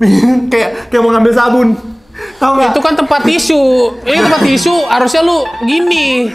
kayak kayak mau ngambil sabun. Tahu nggak? Itu kan tempat tisu. Ini tempat tisu harusnya lu gini.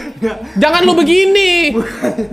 Jangan lu begini.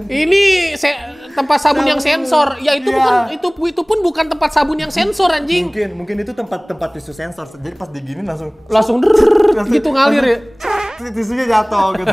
Ini se- tempat sabun yang sensor. Ya itu Iya. bukan itu itu pun bukan tempat sabun yang sensor anjing. Mungkin mungkin itu tempat tempat tisu sensor. Jadi pas digini langsung Langsung drrrr, gitu ngalir ya. Tisunya jatuh gitu.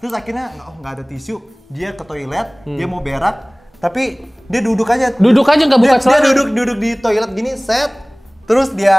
Terus akhirnya oh nggak ada tisu, dia ke toilet, Hmm. dia mau berak, tapi dia duduk aja. Duduk aja nggak buka dia, duduk duduk di toilet gini set terus dia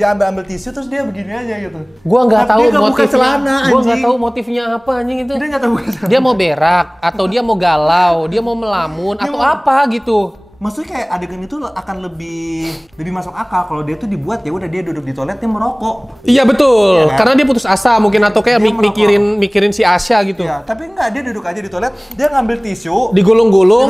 dia ambil ambil tisu terus dia begini aja gitu. Gua nggak Tapi tahu dia motifnya. celana, Gua nggak tahu motifnya apa anjing itu. Dia nggak tahu. Dia mau berak atau dia mau galau, dia mau melamun Dia atau mau- apa gitu. Maksudnya kayak adegan itu akan lebih lebih masuk akal kalau dia tuh dibuat ya udah dia duduk di toilet dia merokok. Iya betul, Iya kan? karena dia putus asa mungkin atau kayak mik- mikirin mikirin si Asya gitu. Iya, tapi enggak dia duduk aja di toilet, dia ngambil tisu, Digulung-gulung,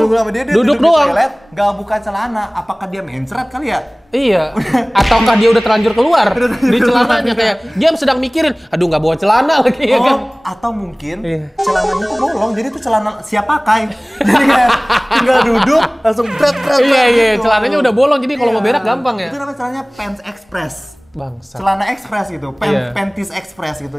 duduk dia, dia duduk, di doang. toilet, nggak buka celana. Apakah dia mencret kali ya? Iya. Ataukah dia udah terlanjur keluar di celananya kayak dia sedang mikirin, aduh nggak bawa celana lagi ya kan. Oh, atau mungkin Iya. celananya tuh bolong, jadi tuh celana siap pakai. jadi kayak tinggal duduk langsung pret pret. Iya iya, gitu. celananya udah bolong jadi kalau mau Iya. berak gampang ya. Itu namanya celananya pants express. Bangsa. Celana express gitu, pen, Iya. panties express gitu.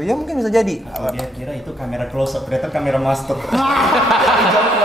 Ya mungkin bisa jadi. Kalau dia kira itu kamera close up, ternyata kamera master.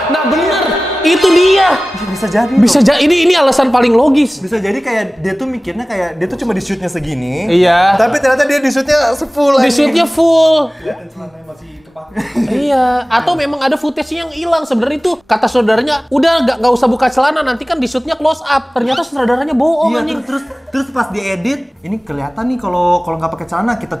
Nah bener, itu dia. Ya, bisa jadi. Bisa jadi ini ini alasan paling logis. bisa jadi kayak dia tuh mikirnya kayak dia tuh cuma di shootnya segini. Iya. Tapi ternyata dia di shootnya full Di shootnya full. Kelihatan celananya masih kepake. iya. Atau memang ada footage-nya yang hilang. Sebenarnya itu kata saudaranya, udah nggak nggak usah buka celana, nanti kan di shootnya close up. Ternyata saudaranya bohong Iya, anjing. terus, terus terus pas diedit, ini kelihatan nih kalau kalau nggak pakai celana kita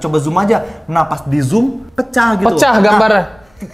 coba zoom aja. Nah pas di zoom pecah gitu. Pecah Nah, gambarnya.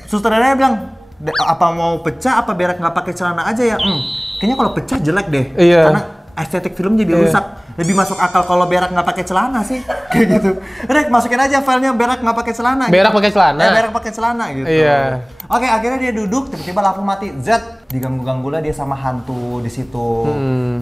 sutradaranya bilang "De- apa mau pecah apa berak nggak pakai celana aja ya? Hmm, kayaknya kalau pecah jelek deh. Iya. Karena estetik film jadi Iya. rusak. Lebih masuk akal kalau berak nggak pakai celana sih. Kayak gitu. Udah masukin aja filenya berak nggak pakai celana. Berak pakai celana. Eh, berak pakai celana gitu. Iya. Oke, akhirnya dia duduk, tiba-tiba lampu mati. Z diganggu-ganggu lah dia sama hantu di situ.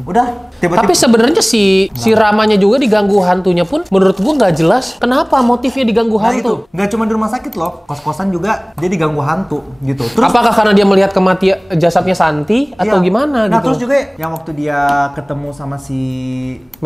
Udah, tiba-tiba Hmm. Tapi sebenarnya si si Ramanya juga diganggu hantunya pun menurut gua nggak jelas kenapa motifnya diganggu Nah hantu. nggak cuma di rumah sakit loh, kos-kosan juga dia diganggu hantu gitu. Terus Apakah karena dia melihat kematian jasadnya Santi atau Iya. gimana nah, gitu? terus juga yang waktu dia ketemu sama si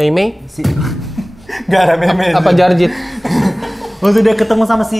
Mei Mei si Gak ada meme. apa Jarjit? Waktu dia ketemu sama si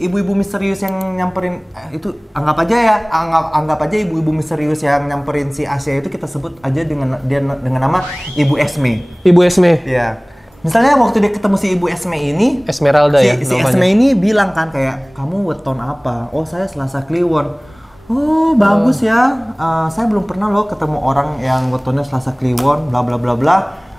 ibu-ibu misterius yang nyamperin eh, itu anggap aja ya, anggap anggap aja ibu-ibu misterius yang nyamperin si Asia itu kita sebut aja dengan dia dengan nama Ibu Esme. Ibu Esme. Iya. Misalnya waktu dia ketemu si Ibu Esme ini, Esmeralda si, ya si namanya. Esme ini bilang kan kayak kamu weton apa? Oh saya Selasa Kliwon. Oh bagus ya. Eh, saya belum pernah loh ketemu orang yang wetonnya Selasa Kliwon. Bla bla bla bla.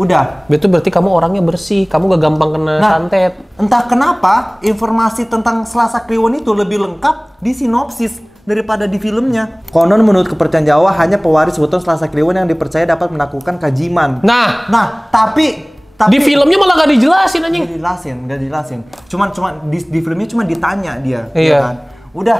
Udah. Itu berarti kamu orangnya bersih, kamu gak gampang kena Nah, santet. Entah kenapa informasi tentang Selasa Kliwon itu lebih lengkap di sinopsis daripada di filmnya. Konon menurut kepercayaan Jawa hanya pewaris weton Selasa Kliwon yang dipercaya dapat melakukan kajiman. Nah, Nah, tapi tapi di filmnya malah gak dijelasin anjing. Nggak dijelasin, nggak dijelasin. Cuman cuman di, di filmnya cuma ditanya dia, ya Iya. kan? Udah,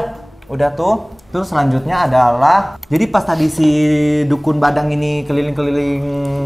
udah tuh. Terus selanjutnya adalah jadi pas tadi si dukun badang ini keliling-keliling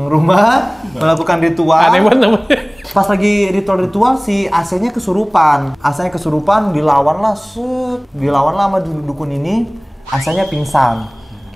rumah melakukan ritual. Aneh banget namanya. Pas lagi ritual-ritual si AC-nya kesurupan. AC-nya kesurupan dilawan lah, set. Dilawan lah sama du- dukun ini. AC-nya pingsan.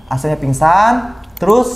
AC-nya pingsan. Terus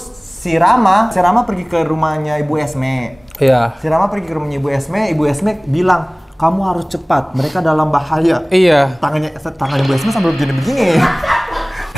si Rama, si Rama pergi ke rumahnya Ibu Esme. Iya. Si Rama pergi ke rumahnya Ibu Esme, Ibu Esme bilang, kamu harus cepat, mereka dalam bahaya. Iya. Tangannya, tangannya Ibu Esme sambil begini-begini.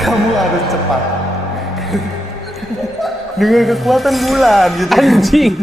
kamu harus cepat. Dengan kekuatan bulan gitu. Anjing.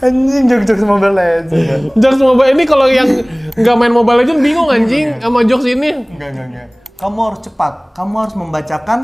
Anjing jokes-jokes Mobile Legends. Jokes mobile ini kalau yang nggak main Mobile Legends bingung anjing sama jokes ini. Enggak, enggak, enggak. Kamu harus cepat. Kamu harus membacakan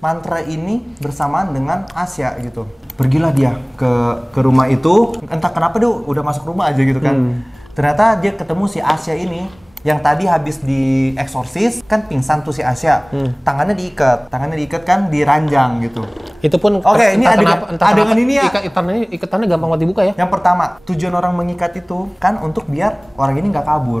mantra ini bersamaan dengan Asia gitu. Pergilah dia ke ke rumah itu. Entah kenapa dia udah masuk rumah aja gitu kan. Ternyata dia ketemu si Asia ini yang tadi habis di eksorsis kan pingsan tuh si Asia. Tangannya diikat, tangannya diikat kan di ranjang gitu. Itu pun Oke, ini entah adegan- kenapa, entah adegan kenapa ini ya. ikat- ikatannya ikatannya gampang banget dibuka ya. Yang pertama, tujuan orang mengikat itu kan untuk biar orang ini nggak kabur.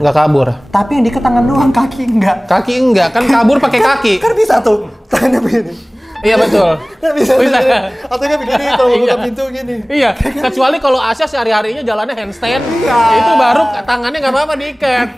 Nggak kabur. Tapi yang diikat tangan doang, kaki enggak. Kaki enggak, kan kabur pakai kaki. Kan bisa tuh, tangannya begini. Iya betul. Bisa, Bisa. Atau kan begini kalau buka Iya. pintu gini. Iya, kecuali kalau Asya sehari-harinya jalannya handstand, Iya. itu baru tangannya nggak apa-apa diikat.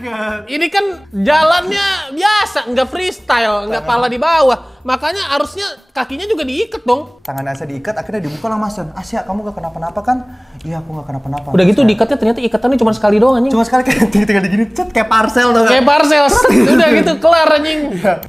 Ini kan jalannya biasa, nggak freestyle, nggak pala di bawah. Makanya harusnya kakinya juga diikat dong. Tangan Asia diikat, akhirnya dibuka lah Mas. Asia, kamu gak kenapa-napa kan? Iya, aku gak kenapa-napa. Udah gitu diikatnya ternyata ikatannya cuma sekali doang anjing. Cuma sekali kayak tinggal, digini, cet kayak parcel tuh. Kayak parcel, udah gitu kelar anjing.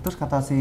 Terus kata si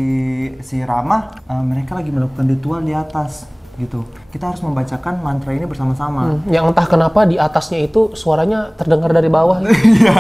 si Rama, "Eh, mereka lagi melakukan ritual di atas gitu. Kita harus membacakan mantra ini bersama-sama. Yang entah kenapa di atasnya itu suaranya terdengar dari bawah.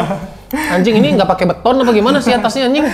anjing ini nggak pakai beton apa gimana sih atasnya anjing?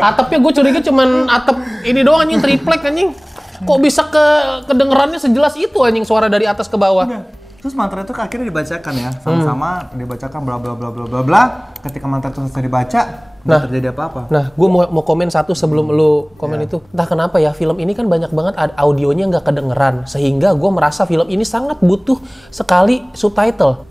Atapnya gue curiga cuman atap ini doang anjing triplek anjing. Kok bisa ke kedengerannya sejelas itu anjing suara dari atas ke bawah? Udah. Terus mantra itu akhirnya dibacakan ya, sama-sama dibacakan bla bla bla bla bla bla. Ketika mantra itu selesai dibaca, Nah. terjadi apa-apa. Nah, gue mau, mau komen satu sebelum lu komen itu. Entah kenapa ya, film ini kan banyak banget audionya nggak kedengeran. Sehingga gue merasa film ini sangat butuh sekali subtitle.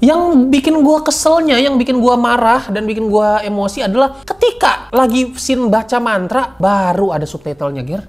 Yang bikin gue keselnya, yang bikin gue marah dan bikin gue emosi adalah ketika lagi scene baca mantra, baru ada subtitlenya, Ger.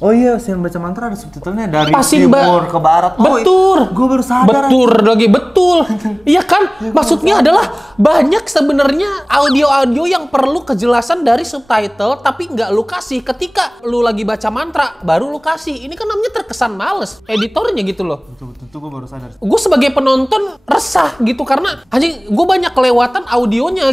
Oh iya, scene baca mantra ada subtitlenya dari Pasti, timur ke barat. Oh, betul. Gue baru sadar. Betul lagi, betul. Iya kan? Maksudnya adalah banyak sebenarnya audio-audio yang perlu kejelasan dari subtitle tapi nggak lu kasih ketika lu lagi baca mantra baru lu kasih. Ini kan namanya terkesan males editornya gitu loh. Betul, betul, gue baru sadar. Gue sebagai penonton resah gitu karena anjing gue banyak kelewatan audionya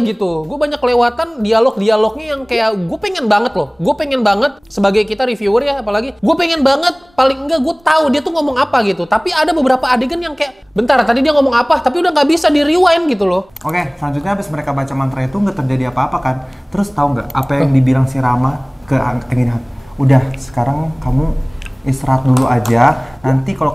gitu. Gue banyak kelewatan dialog-dialognya yang kayak gue pengen banget loh. Gue pengen banget sebagai kita reviewer ya apalagi gue pengen banget paling enggak gue tahu dia tuh ngomong apa gitu. Tapi ada beberapa adegan yang kayak bentar tadi dia ngomong apa tapi udah nggak bisa di rewind gitu loh. Oke, selanjutnya habis mereka baca mantra itu nggak terjadi apa-apa kan. Terus tahu nggak apa yang dibilang si Rama ke Ang- Angin Hat? Udah, sekarang kamu istirahat dulu aja. Nanti kalau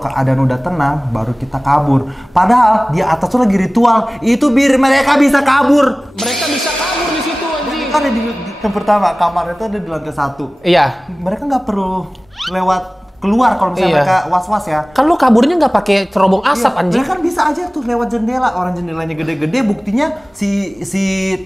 keadaan udah tenang, baru kita kabur. Padahal di atas tuh lagi ritual. Itu biar mereka bisa kabur. Mereka bisa kabur di situ anjing. Kan ada di, di- yang pertama kamar itu ada di lantai satu. Iya. Mereka nggak perlu lewat keluar kalau misalnya Iya. mereka was-was ya. Kan lu kaburnya nggak pakai cerobong asap Iya, anjing. Mereka kan bisa aja tuh lewat jendela. Orang jendelanya gede-gede, buktinya si si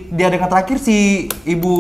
di adegan terakhir si ibu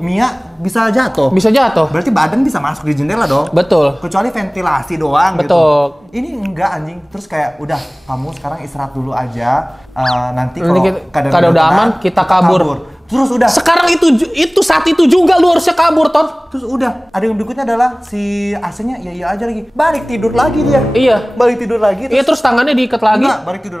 Mia bisa jatuh. Bisa jatuh. Berarti badan bisa masuk di jendela dong. Betul. Kecuali ventilasi doang Betul. gitu. Ini enggak anjing. Terus kayak udah kamu sekarang istirahat dulu aja. Eh, nanti kalau keadaan udah aman, kita kabur. Terus udah. Sekarang itu itu saat itu juga lu harusnya kabur, Ton. Terus udah. Ada yang berikutnya adalah si AC-nya iya iya aja lagi. Balik tidur lagi dia. Iya. Balik tidur lagi. Iya terus tangannya diikat lagi. Enggak, balik tidur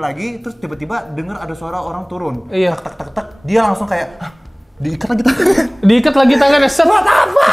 lagi, terus tiba-tiba denger ada suara orang turun. Iya. Tak tak tak tak. Dia langsung kayak "Hah, diikat lagi tangannya. Diikat lagi tangannya. Set. Buat apa?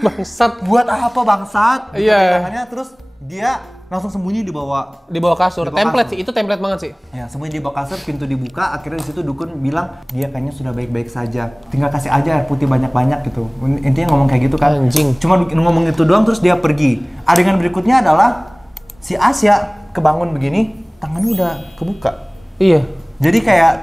Bangsat. Buat apa bangsat? Iya. Tangannya terus dia langsung sembunyi di bawah. Di bawah kasur. Di bawah template kasur. sih, itu template banget sih. Ya, sembunyi di bawah kasur, pintu dibuka, akhirnya di situ dukun bilang dia kayaknya sudah baik-baik saja. Tinggal kasih aja air putih banyak-banyak gitu. Intinya ngomong kayak gitu kan. Anjing. Cuma ngomong itu doang terus dia pergi. Adegan berikutnya adalah si Asia kebangun begini, tangannya udah kebuka. Iya. Jadi kayak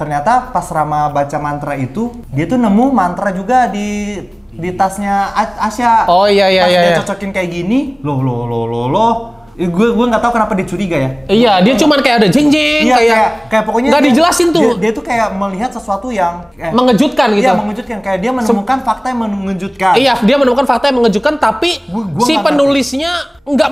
ternyata pas Rama baca mantra itu, dia tuh nemu mantra juga di di tasnya A- Asya. Oh, iya, iya, Pas iya, dia iya. cocokin kayak gini, loh loh loh loh loh. Eh, gue gue nggak tahu kenapa dia curiga ya. Iya, dia cuman kayak ada jeng-jeng Iya kayak kayak kayak pokoknya nggak dijelasin tuh. Dia, dia tuh kayak melihat sesuatu yang eh, mengejutkan gitu. Iya mengejutkan kayak dia menemukan fakta yang mengejutkan. Iya, dia menemukan fakta yang mengejutkan, tapi Gua- gua si penulisnya nggak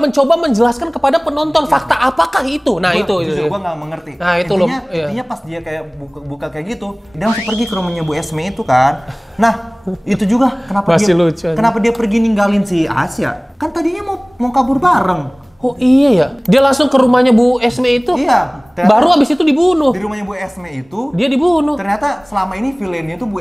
mencoba menjelaskan kepada penonton fakta apakah itu. Nah Gua- itu. itu. gue nggak mengerti. Nah, itu loh, intinya, iya. intinya pas dia kayak buka, buka kayak gitu, dia langsung pergi ke rumahnya Bu Esme itu kan. Nah, itu juga kenapa Masih dia lucu kenapa dia pergi ninggalin si Asia? Kan tadinya mau mau kabur bareng. Oh iya ya, dia langsung ke rumahnya Bu Esme itu. Iya. ternyata Baru abis itu dibunuh. di rumahnya Bu Esme itu Dia dibunuh. ternyata selama ini villainnya itu Bu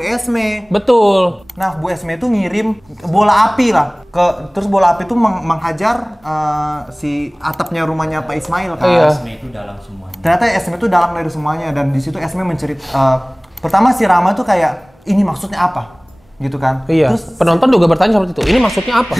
Esme. Betul. Nah, Bu Esme itu ngirim bola api lah ke terus bola api itu meng- menghajar eh, si atapnya rumahnya Pak Ismail kan. Iya. Esme itu dalam semuanya. Ternyata Esme itu dalam dari semuanya dan di situ Esme mencerit eh, pertama si Rama tuh kayak ini maksudnya apa? Gitu kan. Iya. Terus Penonton juga bertanya seperti itu. Ini maksudnya apa?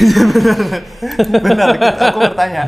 benar gitu, aku bertanya.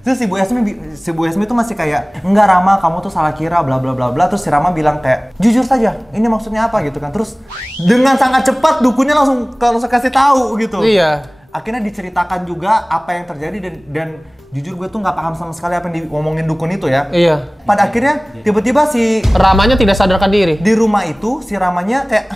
Terus si Bu bi- si Bu Esme itu masih kayak enggak Rama kamu tuh salah kira bla bla bla bla terus si Rama bilang kayak jujur saja ini maksudnya apa gitu kan. Terus dengan sangat cepat dukunnya langsung langsung kasih tahu gitu. iya. akhirnya diceritakan juga apa yang terjadi dan dan jujur gue tuh nggak paham sama sekali apa yang diomongin dukun itu ya. Iya. Pada akhirnya tiba-tiba si Ramanya tidak sadarkan diri. di rumah itu si Ramanya kayak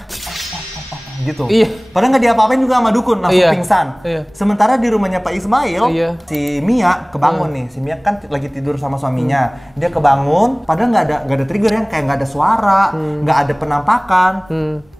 gitu. Iya. Padahal nggak diapa-apain juga sama dukun langsung Iya. pingsan. Iya. Sementara di rumahnya Pak Ismail Iya. si Mia kebangun nih. Si Mia kan lagi tidur sama suaminya. Dia kebangun. Padahal nggak ada nggak ada trigger yang kayak nggak ada suara, nggak ada penampakan.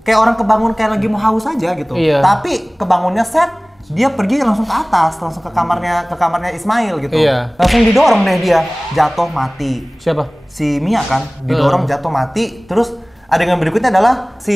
Kayak orang kebangun kayak lagi mau haus aja gitu. Iya. Tapi kebangunnya set dia pergi langsung ke atas, langsung ke kamarnya ke kamarnya Ismail gitu. Iya. Langsung didorong deh dia, jatuh mati Siapa? si Mia kan didorong jatuh mati terus adegan berikutnya adalah si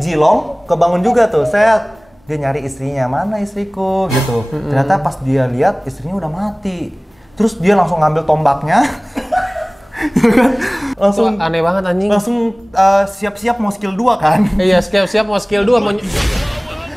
Jilong kebangun juga tuh. Saya dia nyari istrinya mana istriku? Gitu. Ternyata pas dia lihat istrinya udah mati. Terus dia langsung ngambil tombaknya. Langsung Itu aneh banget anjing. langsung uh, siap-siap mau skill 2 kan? Iya, siap-siap mau skill 2 mau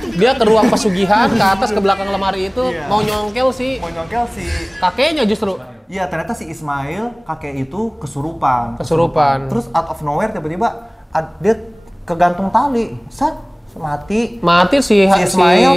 dia ke ruang pesugihan ke atas ke belakang lemari itu Iya. mau nyongkel si Mau nyongkel si kakeknya justru. Iya ternyata si Ismail kakek itu kesurupan. kesurupan. Terus out of nowhere tiba-tiba dia kegantung tali, set mati. Mati si, Si si, Ismail.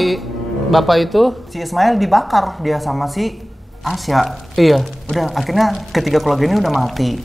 bapak itu. Si Ismail dibakar dia sama si Asya. Iya. Udah akhirnya ketiga keluarga ini udah mati.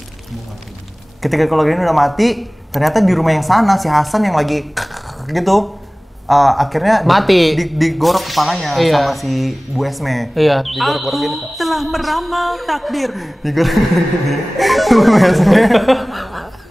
Ketiga keluarga ini udah mati. Ternyata di rumah yang sana si Hasan yang lagi gitu. uh, akhirnya di- Mati. di, digorok kepalanya Iya. sama si Bu Esme. Iya. Digorok-gorok gini. telah meramal takdirmu. Digorok. Bu Esme.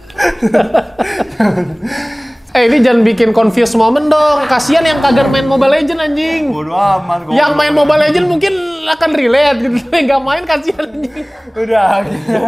Eh ini jangan bikin confused moment dong. Kasihan yang kagak main Mobile Legend anjing. Bodoh amat. Yang main Mobile Legend mungkin akan relate gitu. Gak main kasihan anjing. udah akhirnya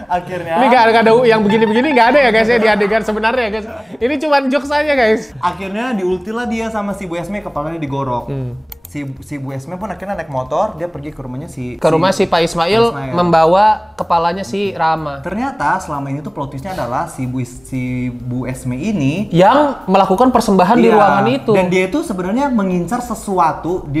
akhirnya Ini gak, gak ada yang begini-begini gak ada ya guys ya di adegan sebenarnya ya guys. Ini cuma jokes aja guys. akhirnya diultilah dia sama si Bu Esme kepalanya digorok Hmm. Si si Bu Esme pun akhirnya naik motor dia pergi ke rumahnya si Ke rumah si Pak Ismail, Ismail. membawa kepalanya si Rama. ternyata selama ini tuh plot twistnya adalah si Bu si Bu Esme ini Yang melakukan persembahan di Iya, ruangan itu. dan dia itu sebenarnya mengincar sesuatu di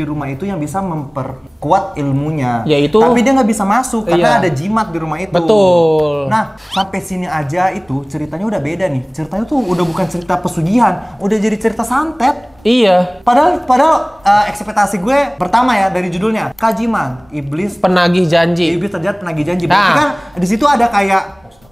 rumah itu yang bisa memperkuat ilmunya Yaitu? tapi dia nggak bisa masuk karena Iya. ada jimat di rumah itu Betul. Nah, sampai sini aja itu ceritanya udah beda nih. Ceritanya tuh udah bukan cerita pesugihan, udah jadi cerita santet. Iya. Padahal padahal eh, ekspektasi gue pertama ya dari judulnya Kajiman, iblis Penagih janji. iblis terlihat penagih janji. Berarti Nah. kan di situ ada kayak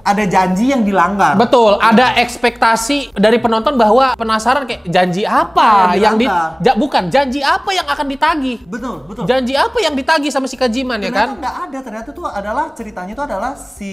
ada janji yang dilanggar. Betul, ada ekspektasi dari penonton bahwa penasaran kayak janji apa Yang yang, di ja- bukan janji apa yang akan ditagih. Betul, betul. Janji apa yang ditagih sama si Kajiman ya Ternyata kan? nggak ada. Ternyata tuh adalah ceritanya itu adalah si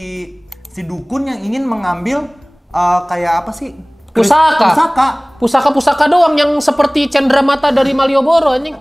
si dukun yang ingin mengambil eh, kayak apa sih? Pusaka. Pusaka. Pusaka-pusaka doang yang seperti cendramata dari Malioboro anjing.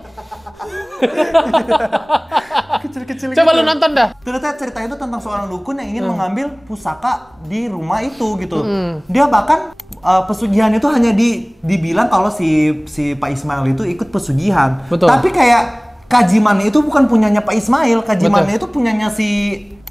Kecil-kecil. Coba gitu. lu nonton dah. Ternyata cerita itu tentang seorang dukun yang Hmm. ingin mengambil pusaka di rumah itu gitu. Dia bahkan uh, pesugihan itu hanya di dibilang kalau si si Pak Ismail itu ikut pesugihan. Betul. Tapi kayak kajimannya itu bukan punyanya Pak Ismail, kajimannya itu punyanya si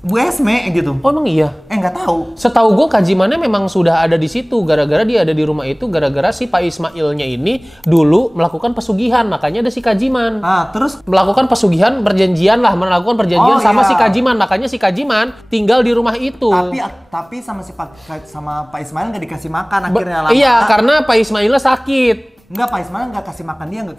Bu Esme gitu. Oh emang iya. Eh nggak tahu. Setahu gue Kajimannya memang sudah ada di situ gara-gara dia ada di rumah itu gara-gara si Pak Ismailnya ini dulu melakukan pesugihan makanya ada si Kajiman. Ah, terus melakukan pesugihan perjanjian lah melakukan perjanjian Oh, sama iya. si Kajiman makanya si Kajiman tinggal di rumah itu tapi tapi sama si Pak sama Pak Ismail nggak dikasih makan akhirnya lama. iya karena Pak Ismailnya sakit Enggak, Pak Ismail nggak kasih makan dia, nggak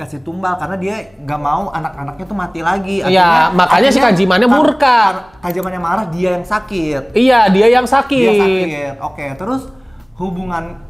kasih tumbal karena dia nggak mau anak-anaknya tuh mati lagi. Iya, makanya si Kajimannya murka. Kajimannya marah, dia yang sakit. iya dia yang sakit, Dia sakit. Oke, terus hubungan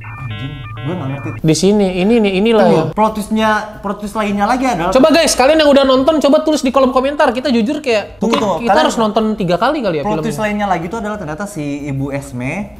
anjing, gue nggak ngerti. di sini ini nih inilah ya Tunggu, plot twistnya, plot twist lainnya lagi adalah coba guys kalian yang udah nonton coba tulis di kolom komentar kita jujur kayak Tunggu, mungkin tunggu, kita harus nonton tiga kali kali ya filmnya lainnya lagi itu adalah ternyata si Ibu Esme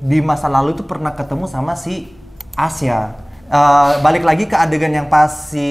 di masa lalu itu pernah ketemu sama si Asia. Eh, balik lagi ke adegan yang pas si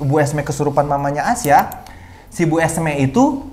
Bu Esme kesurupan mamanya Asia, si Bu Esme itu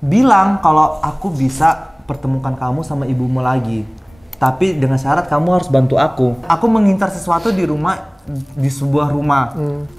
bilang kalau aku bisa pertemukan kamu sama ibumu lagi. Tapi dengan syarat kamu harus bantu aku. Aku mengincar sesuatu di rumah di sebuah rumah.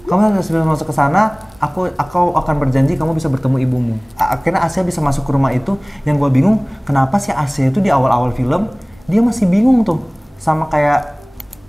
Kamu harus bisa masuk ke sana, aku aku akan berjanji kamu bisa bertemu ibumu. Akhirnya Asia bisa masuk ke rumah itu. Yang gue bingung, kenapa sih Asia itu di awal-awal film dia masih bingung tuh sama kayak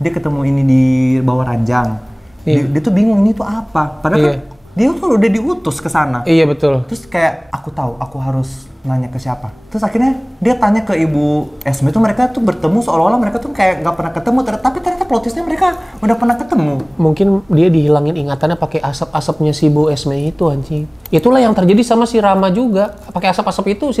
dia ketemu ini di bawah ranjang. Dia, Iya. dia tuh bingung ini tuh apa. Padahal Iya. kan dia tuh udah diutus ke sana. iya betul Terus kayak aku tahu, aku harus nanya ke siapa. Terus akhirnya dia tanya ke ibu Esme tuh mereka tuh bertemu seolah-olah mereka tuh kayak nggak pernah ketemu. Tapi ternyata plot twistnya mereka udah pernah ketemu. mungkin dia dihilangin ingatannya pakai asap-asapnya si Bu Esme itu anjing. Itulah yang terjadi sama si Rama juga. Pakai asap-asap itu si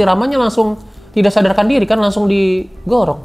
Ramanya langsung tidak sadarkan diri kan langsung digorok.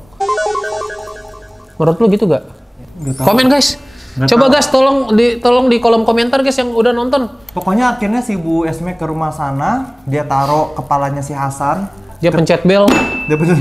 Menurut lu gitu gak? Komen guys. Nggak Coba tahu. guys tolong di tolong di kolom komentar guys yang udah nonton. Pokoknya akhirnya si Bu Esme ke rumah sana, dia taruh kepalanya si Hasan. Dia pencet bel, Dia bener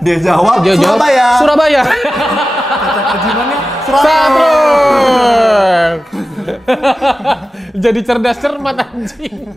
dia jawab dia jawab Surabaya. Surabaya. Kata kajimannya Surabaya. Satrul. Jadi cerdas cermat anjing.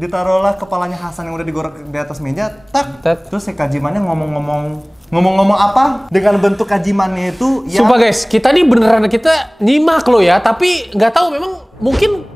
Ditaruhlah kepalanya Hasan yang udah digorok di atas meja, tak. Tak. Terus si kajimannya ngomong-ngomong ngomong-ngomong apa? Dengan bentuk kajimannya itu ya Sumpah guys, kita nih beneran kita nyimak loh ya, tapi nggak tahu memang mungkin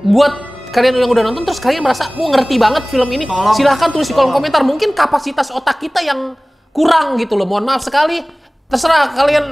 buat kalian yang udah nonton terus kalian merasa mau ngerti banget film ini, Tolong. silahkan tulis di kolom Tolong. komentar. Mungkin kapasitas otak kita yang kurang gitu loh. Mohon maaf sekali. Terserah kalian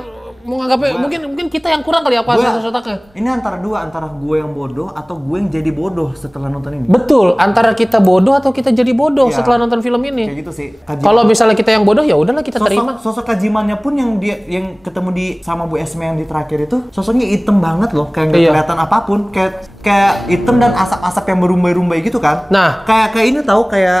mau nganggapnya mungkin mungkin kita yang kurang kali apa Gua- sensor otaknya. Ini antara dua, antara gue yang bodoh atau gue yang jadi bodoh setelah nonton ini. Betul, antara kita bodoh atau kita jadi bodoh Iya. setelah nonton film Kayak ini. gitu sih. Kalau misalnya kita yang bodoh ya udahlah kita terima. sosok, sosok kajimannya pun yang dia yang ketemu di sama Bu Esme yang di terakhir itu sosoknya hitam banget loh kayak nggak Iya. kelihatan apa pun kayak kayak hitam dan asap-asap yang berumbai-rumbai gitu kan Nah. kayak kayak ini tahu kayak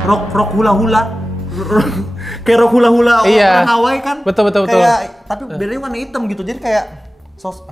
rock rock hula hula kayak rock hula hula Iya. orang Hawaii kan Betul, betul, betul. kayak tapi bedanya warna hitam gitu jadi kayak sos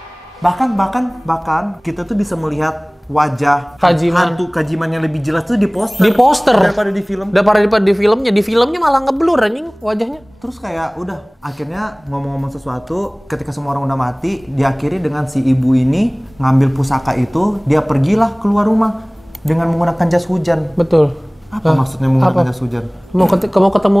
bahkan bahkan bahkan kita tuh bisa melihat wajah Kajiman. hantu kajiman yang lebih jelas tuh di poster Di poster. daripada di film Daripada daripada di filmnya, di filmnya malah ngeblur anjing wajahnya. Terus kayak udah akhirnya ngomong-ngomong sesuatu ketika semua orang udah mati diakhiri dengan si ibu ini ngambil pusaka itu dia pergilah keluar rumah dengan menggunakan jas hujan. Betul. Apa Hah? maksudnya menggunakan jas hujan? Mau ket- mau ketemu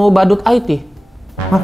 badut IT. Hah?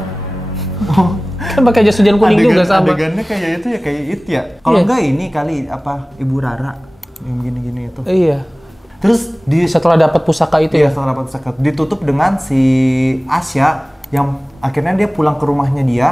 Kan pakai jas hujan kuning juga sama. Adegannya kayak itu ya kayak itu ya. Kalau Iya. enggak ini kali apa Ibu Rara yang gini-gini itu. Iya. Terus di Setelah dapat pusaka itu Iya, ya. setelah dapat pusaka ditutup dengan si Asya yang akhirnya dia pulang ke rumahnya dia.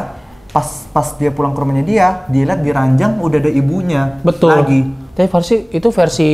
Pas pas dia pulang ke rumahnya dia, dia lihat di ranjang udah ada ibunya Betul. lagi. Tapi versi itu versi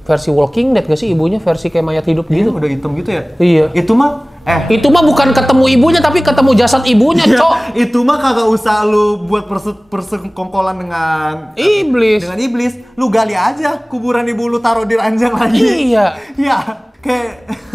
versi Walking Dead gak sih ibunya versi kayak mayat hidup Ini gitu. udah hitam gitu ya? Iya. Itu mah eh Itu mah bukan ketemu ibunya tapi ketemu jasad ibunya, iya, Cok. itu mah kagak usah lu buat perse- persekongkolan dengan Iblis. dengan iblis. Lu gali aja kuburan ibu lu taruh di ranjang lagi. Iya. Iya, kayak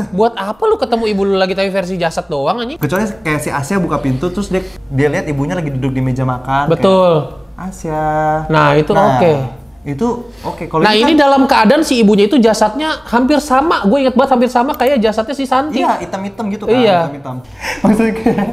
Buat apa lu ketemu ibu lu lagi tapi versi jasad doang anjing? kecuali kayak si Asya buka pintu terus dia dia lihat ibunya lagi duduk di meja makan. kayak, Betul. Asya. Nah, itu oke. Itu oke. Kalau Nah, ini ini kan- dalam keadaan si ibunya itu jasadnya hampir sama. Gue inget banget hampir sama kayak jasadnya si Santi. Iya, hitam-hitam gitu kan, Iya. hitam-hitam. Maksudnya kayak,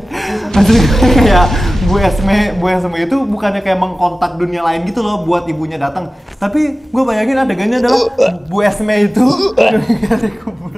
maksudnya kayak Bu Esme, Bu Esme itu bukannya kayak mengkontak dunia lain gitu loh buat ibunya datang. Tapi gue bayangin adegannya adalah Bu Esme itu gali kubur.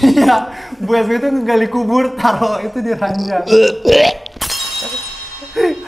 Iya, Bu Esme itu ngegali kubur, taruh itu di ranjang.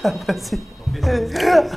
Apa sih?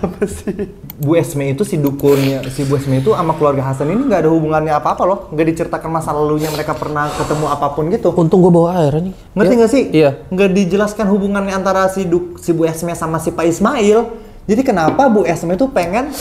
Apa sih? Bu Esme itu si dukunnya, si Bu Esme itu sama keluarga Hasan ini nggak ada hubungannya apa-apa loh. Nggak diceritakan masa lalunya mereka pernah ketemu apa pun gitu. Untung gue bawa air anjing. Ngerti Ya? nggak sih? Iya. Nggak dijelaskan hubungannya antara si Duk, si Bu Esme sama si Pak Ismail. Jadi kenapa Bu Esme itu pengen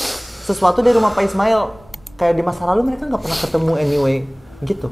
sesuatu dari rumah Pak Ismail? Kayak di masa lalu mereka nggak pernah ketemu anyway, gitu.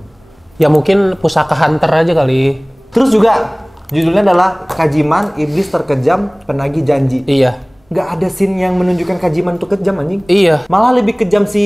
Ya mungkin pusaka hunter aja kali. Terus juga judulnya adalah Kajiman Iblis Terkejam Penagih Janji. Iya. Nggak ada scene yang menunjukkan Kajiman itu kejam anjing. Iya. Malah lebih kejam si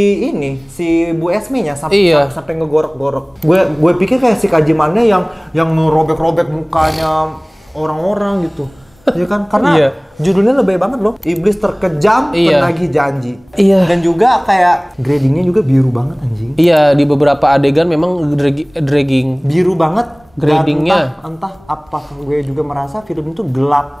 ini, si Bu Esme-nya sampai Iya. sampai ngegorok-gorok. Gue gue pikir kayak si Kajimannya yang yang ngerobek-robek mukanya orang-orang gitu. Iya kan? Karena Iya. judulnya lebih banget loh. Iblis terkejam Iya. penagih janji. Iya. Dan juga kayak gradingnya juga biru banget anjing. Iya, di beberapa adegan memang drag- dragging. Biru banget. Gradingnya. Entah, entah apakah gue juga merasa film itu gelap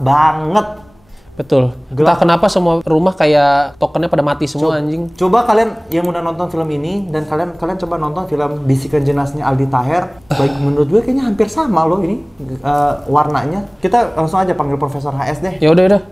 banget. Betul. Entah kenapa semua rumah kayak tokennya pada mati semua anjing. Coba kalian yang udah nonton film ini dan kalian kalian coba nonton film Bisikan Jenazahnya Aldi Taher. Baik menurut gue kayaknya hampir sama loh ini eh, warnanya. Kita langsung aja panggil Profesor HS deh. Ya udah udah.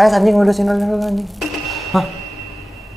HS anjing udah sini anjing. Hah?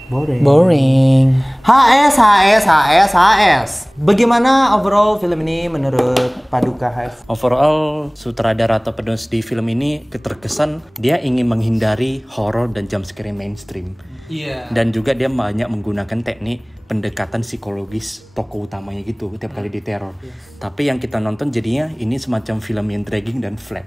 Boring. Boring. HS HS HS HS. Bagaimana overall film ini menurut Paduka HS? Overall, sutradara atau penulis di film ini keterkesan dia ingin menghindari horor dan jump scare mainstream. Iya. Dan juga dia banyak menggunakan teknik pendekatan psikologis tokoh utamanya gitu tiap kali di teror. Tapi yang kita nonton jadinya ini semacam film yang dragging dan flat.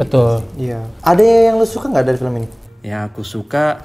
Betul. Iya. Ada yang lu suka nggak dari film ini? Yang aku suka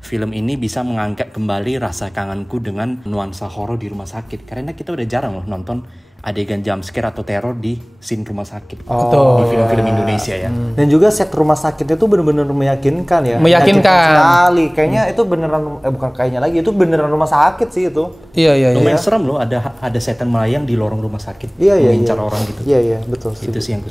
film ini bisa mengangkat kembali rasa kangenku dengan nuansa horor di rumah sakit. Karena kita udah jarang loh nonton adegan jump scare atau teror di scene rumah sakit. Betul. Di film-film Indonesia ya. Dan juga set rumah sakitnya tuh bener-bener meyakinkan ya. Meyakinkan. sekali. Kayaknya itu beneran eh bukan kayaknya lagi, itu beneran rumah sakit sih itu. Iya iya iya. Lumayan serem loh ada ada setan melayang di lorong rumah sakit Iya iya. mengincar iya. orang gitu. Iya iya, betul. Itu sih yang aku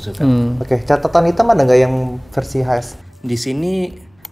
suka. Oke, catatan hitam ada nggak yang versi HS? Di sini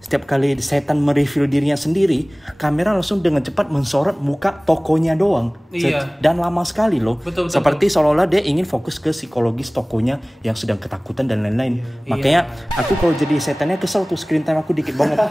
setiap kali setan mereveal dirinya sendiri, kamera langsung dengan cepat mensorot muka tokonya doang. Iya. Dan lama sekali loh. Betul, betul, Seperti seolah-olah dia ingin fokus ke psikologis tokonya yang sedang ketakutan dan lain-lain. Iya. Makanya aku kalau jadi setannya kesel tuh screen time aku dikit banget.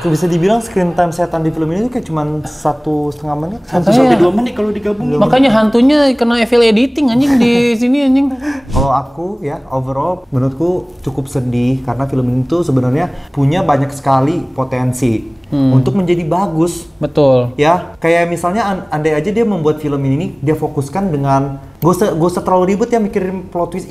Kok bisa dibilang screen time setan di film ini tuh kayak cuman satu setengah menit. Satu sampai dua menit kalau digabungin. Makanya hantunya kena evil editing anjing di sini anjing. Kalau aku ya overall menurutku cukup sedih karena film ini tuh sebenarnya punya banyak sekali potensi untuk menjadi bagus. Betul. Ya, kayak misalnya an- andai aja dia membuat film ini dia fokuskan dengan gak usah, gak usah terlalu ribet ya mikirin plot twist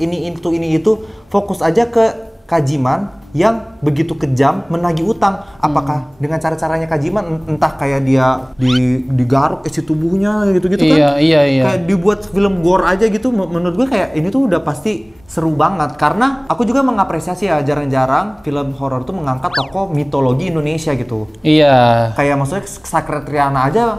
ini itu ini itu, fokus aja ke kajiman yang begitu kejam menagih utang. Apakah dengan cara-caranya kajiman en- entah kayak dia di digaruk isi tubuhnya gitu-gitu kan? Iya, iya, iya. Kayak dibuat film gore aja gitu men- menurut gue kayak ini tuh udah pasti seru banget karena aku juga mengapresiasi ya jarang-jarang film horor tuh mengangkat tokoh mitologi Indonesia gitu Iya. kayak maksudnya Sacred Triana aja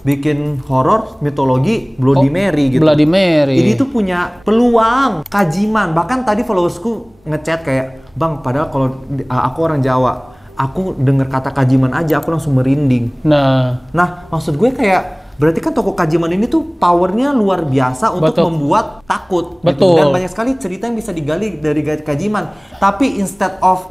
bikin horor mitologi Bloody Oh, Mary gitu. Bloody Mary. Ini tuh punya peluang kajiman. Bahkan tadi followersku ngechat kayak, "Bang, padahal kalau uh, aku orang Jawa, aku dengar kata kajiman aja aku langsung merinding." Nah, Nah, maksud gue kayak berarti kan toko kajiman ini tuh powernya luar biasa untuk Betul. membuat takut gitu. Betul. dan banyak sekali cerita yang bisa digali dari kajiman tapi instead of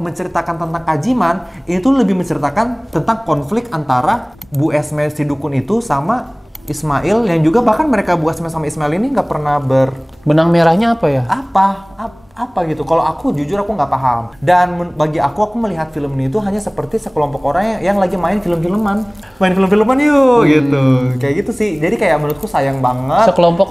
menceritakan tentang kajiman ini tuh lebih menceritakan tentang konflik antara Bu Esme si dukun itu sama Ismail yang juga bahkan mereka Bu Esme sama Ismail ini nggak pernah ber benang merahnya apa ya? apa ap- apa gitu kalau aku jujur aku nggak paham dan bagi aku aku melihat film ini itu hanya seperti sekelompok orang yang, yang lagi main film-filman main film-filman yuk gitu kayak gitu sih jadi kayak menurutku sayang banget Sekelompok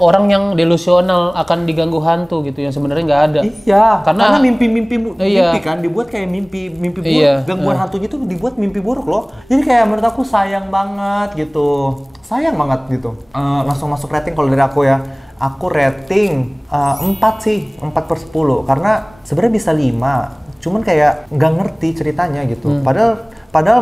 orang yang delusional akan diganggu hantu gitu yang sebenarnya nggak ada. Iya, Karena- mimpi-mimpi Iya. mimpi kan dibuat kayak mimpi mimpi buruk. Iya, Gangguan iya. hantunya tuh dibuat mimpi buruk loh. Jadi kayak menurut aku sayang banget gitu. Sayang banget gitu. Eh, langsung masuk rating kalau dari aku ya. Aku rating eh, 4 sih, 4 per 10 karena sebenarnya bisa 5. Cuman kayak nggak ngerti ceritanya gitu. Hmm. Padahal padahal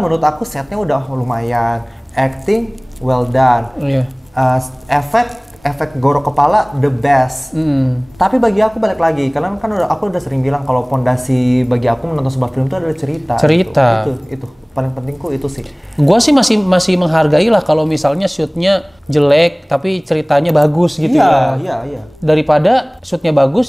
menurut aku setnya udah lumayan. Acting well done. Iya. Eh, efek efek gorok kepala the best. Hmm. Tapi bagi aku balik lagi, karena kan udah aku udah sering bilang kalau pondasi bagi aku menonton sebuah film itu adalah cerita. Cerita. Itu, itu, itu. Paling pentingku itu sih. Gua sih masih masih menghargai lah kalau misalnya shootnya jelek tapi ceritanya bagus gitu iya, ya. iya, iya. Daripada shootnya bagus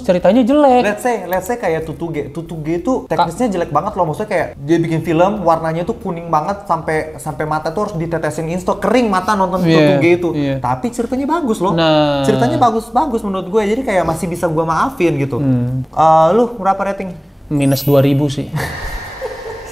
ceritanya jelek. Let's say, let's say kayak Tutuge. Tutuge itu teknisnya jelek banget loh. Maksudnya kayak dia bikin film warnanya tuh kuning banget sampai sampai mata tuh harus ditetesin insto kering mata nonton Iya, Tutuge itu. iya. Tapi ceritanya bagus loh. Nah. Ceritanya bagus-bagus menurut gue. Jadi kayak masih bisa gua maafin gitu. Hmm. Eh, lu berapa rating? Minus 2000 sih.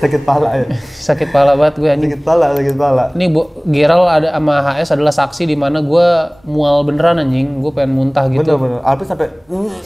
Sakit pala ya. Sakit pala banget gue anjing. sakit pala, sakit pala. Ini Bu Geral ada sama HS adalah saksi di mana gue mual beneran anjing. Gue pengen muntah gitu. Bener-bener. Alpi sampai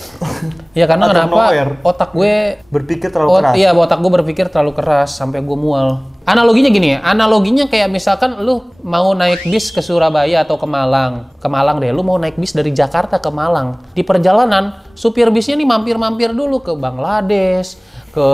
Ya karena kenapa nowhere. otak gue berpikir terlalu keras. iya, otak gue berpikir terlalu keras sampai gue mual. Analoginya gini ya, analoginya kayak misalkan lu mau naik bis ke Surabaya atau ke Malang. Ke Malang deh, lu mau naik bis dari Jakarta ke Malang. Di perjalanan, supir bisnya nih mampir-mampir dulu ke Bangladesh, ke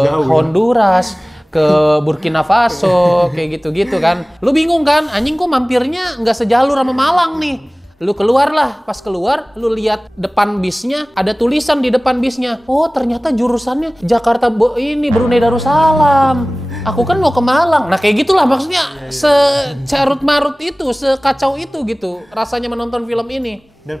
ya. Honduras, ke Burkina Faso, kayak gitu-gitu kan. Lu bingung kan, anjing kok mampirnya nggak sejalur sama Malang nih. Lu keluar lah, pas keluar lu lihat depan bisnya ada tulisan di depan bisnya. Oh, ternyata jurusannya Jakarta Bo ini Brunei Darussalam. Aku kan mau ke Malang. Nah, kayak gitulah maksudnya secarut marut itu, sekacau itu gitu rasanya menonton film ini. Dan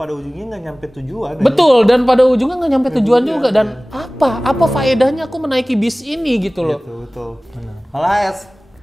pada ujungnya nggak nyampe tujuan. Betul dan pada ujungnya nggak nyampe tujuan juga dan apa apa faedahnya aku menaiki bis ini gitu loh. Betul, betul. Benar. HS,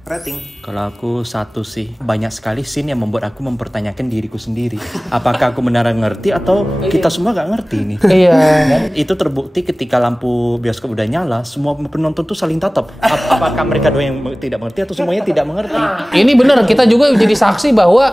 rating. Kalau aku satu sih, banyak sekali scene yang membuat aku mempertanyakan diriku sendiri. Apakah aku beneran ngerti atau kita semua gak ngerti ini? Iya. Itu terbukti ketika lampu bioskop udah nyala, semua penonton tuh saling tatap. Ap- Apakah mereka doang yang tidak mengerti atau semuanya tidak mengerti? Ini benar kita juga jadi saksi bahwa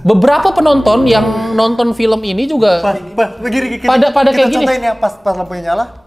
beberapa penonton yang nonton film ini juga Pas, pas, begini, gini, Pada- pada kita kayak gini. contohin ya, pas, pas lampunya nyala.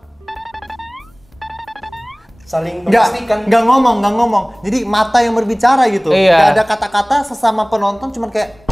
Saling Nggak, memastikan nggak ngomong, nggak ngomong. Jadi mata yang berbicara gitu. Iya. Nggak ada kata-kata sesama penonton, cuman kayak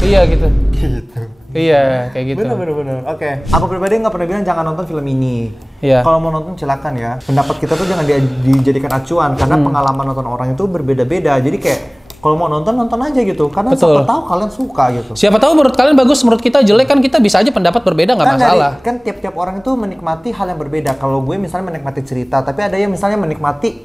iya gitu. gitu. Iya, kayak gitu. Bener bener bener. Oke. Aku pribadi nggak pernah bilang jangan nonton film ini. Iya. Kalau mau nonton silakan ya. Pendapat kita tuh jangan dia- dijadikan acuan karena Hmm. pengalaman nonton orang itu berbeda-beda. Jadi kayak kalau mau nonton nonton aja gitu. Karena Betul. siapa tahu kalian suka gitu. Siapa tahu menurut kalian bagus, menurut kita jelek kan kita bisa aja pendapat berbeda nggak kan masalah. dari- kan tiap-tiap orang itu menikmati hal yang berbeda. Kalau gue misalnya menikmati cerita, tapi ada yang misalnya menikmati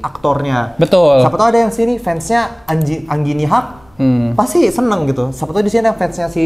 aktornya. Betul. Siapa tahu ada yang sini fansnya Anji, Anggini Hak, Hmm. pasti seneng gitu. Siapa tahu di sini ada fansnya si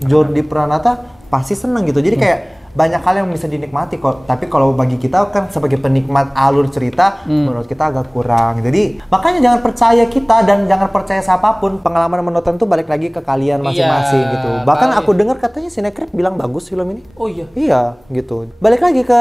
Jordi Pranata, pasti seneng gitu. Jadi kayak banyak hal yang bisa dinikmati kok. Tapi kalau bagi kita kan sebagai penikmat alur cerita, menurut kita agak kurang. Jadi makanya jangan percaya kita dan jangan percaya siapa pun. Pengalaman menonton tuh balik lagi ke kalian masing-masing Iya, gitu. Bahkan balik. aku dengar katanya Sinekret bilang bagus film ini. Oh iya. Iya gitu. Balik lagi ke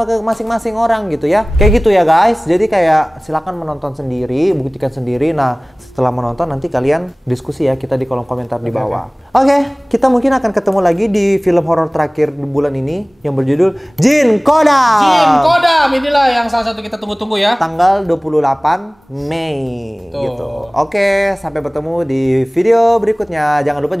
ke masing-masing orang gitu ya. Kayak gitu ya guys. Jadi kayak silakan menonton sendiri, buktikan sendiri. Nah setelah menonton nanti kalian diskusi ya kita di kolom komentar di bawah. Oke, kita mungkin akan ketemu lagi di film horor terakhir di bulan ini yang berjudul Jin Kodam. Jin Kodam inilah yang salah satu kita tunggu-tunggu ya. Tanggal 28 Mei Tuh. gitu. Oke, sampai bertemu di video berikutnya. Jangan lupa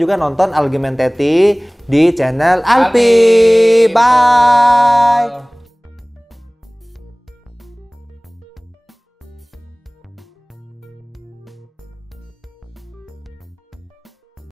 juga nonton Argumentati di channel Alpi. Alpi. Bye.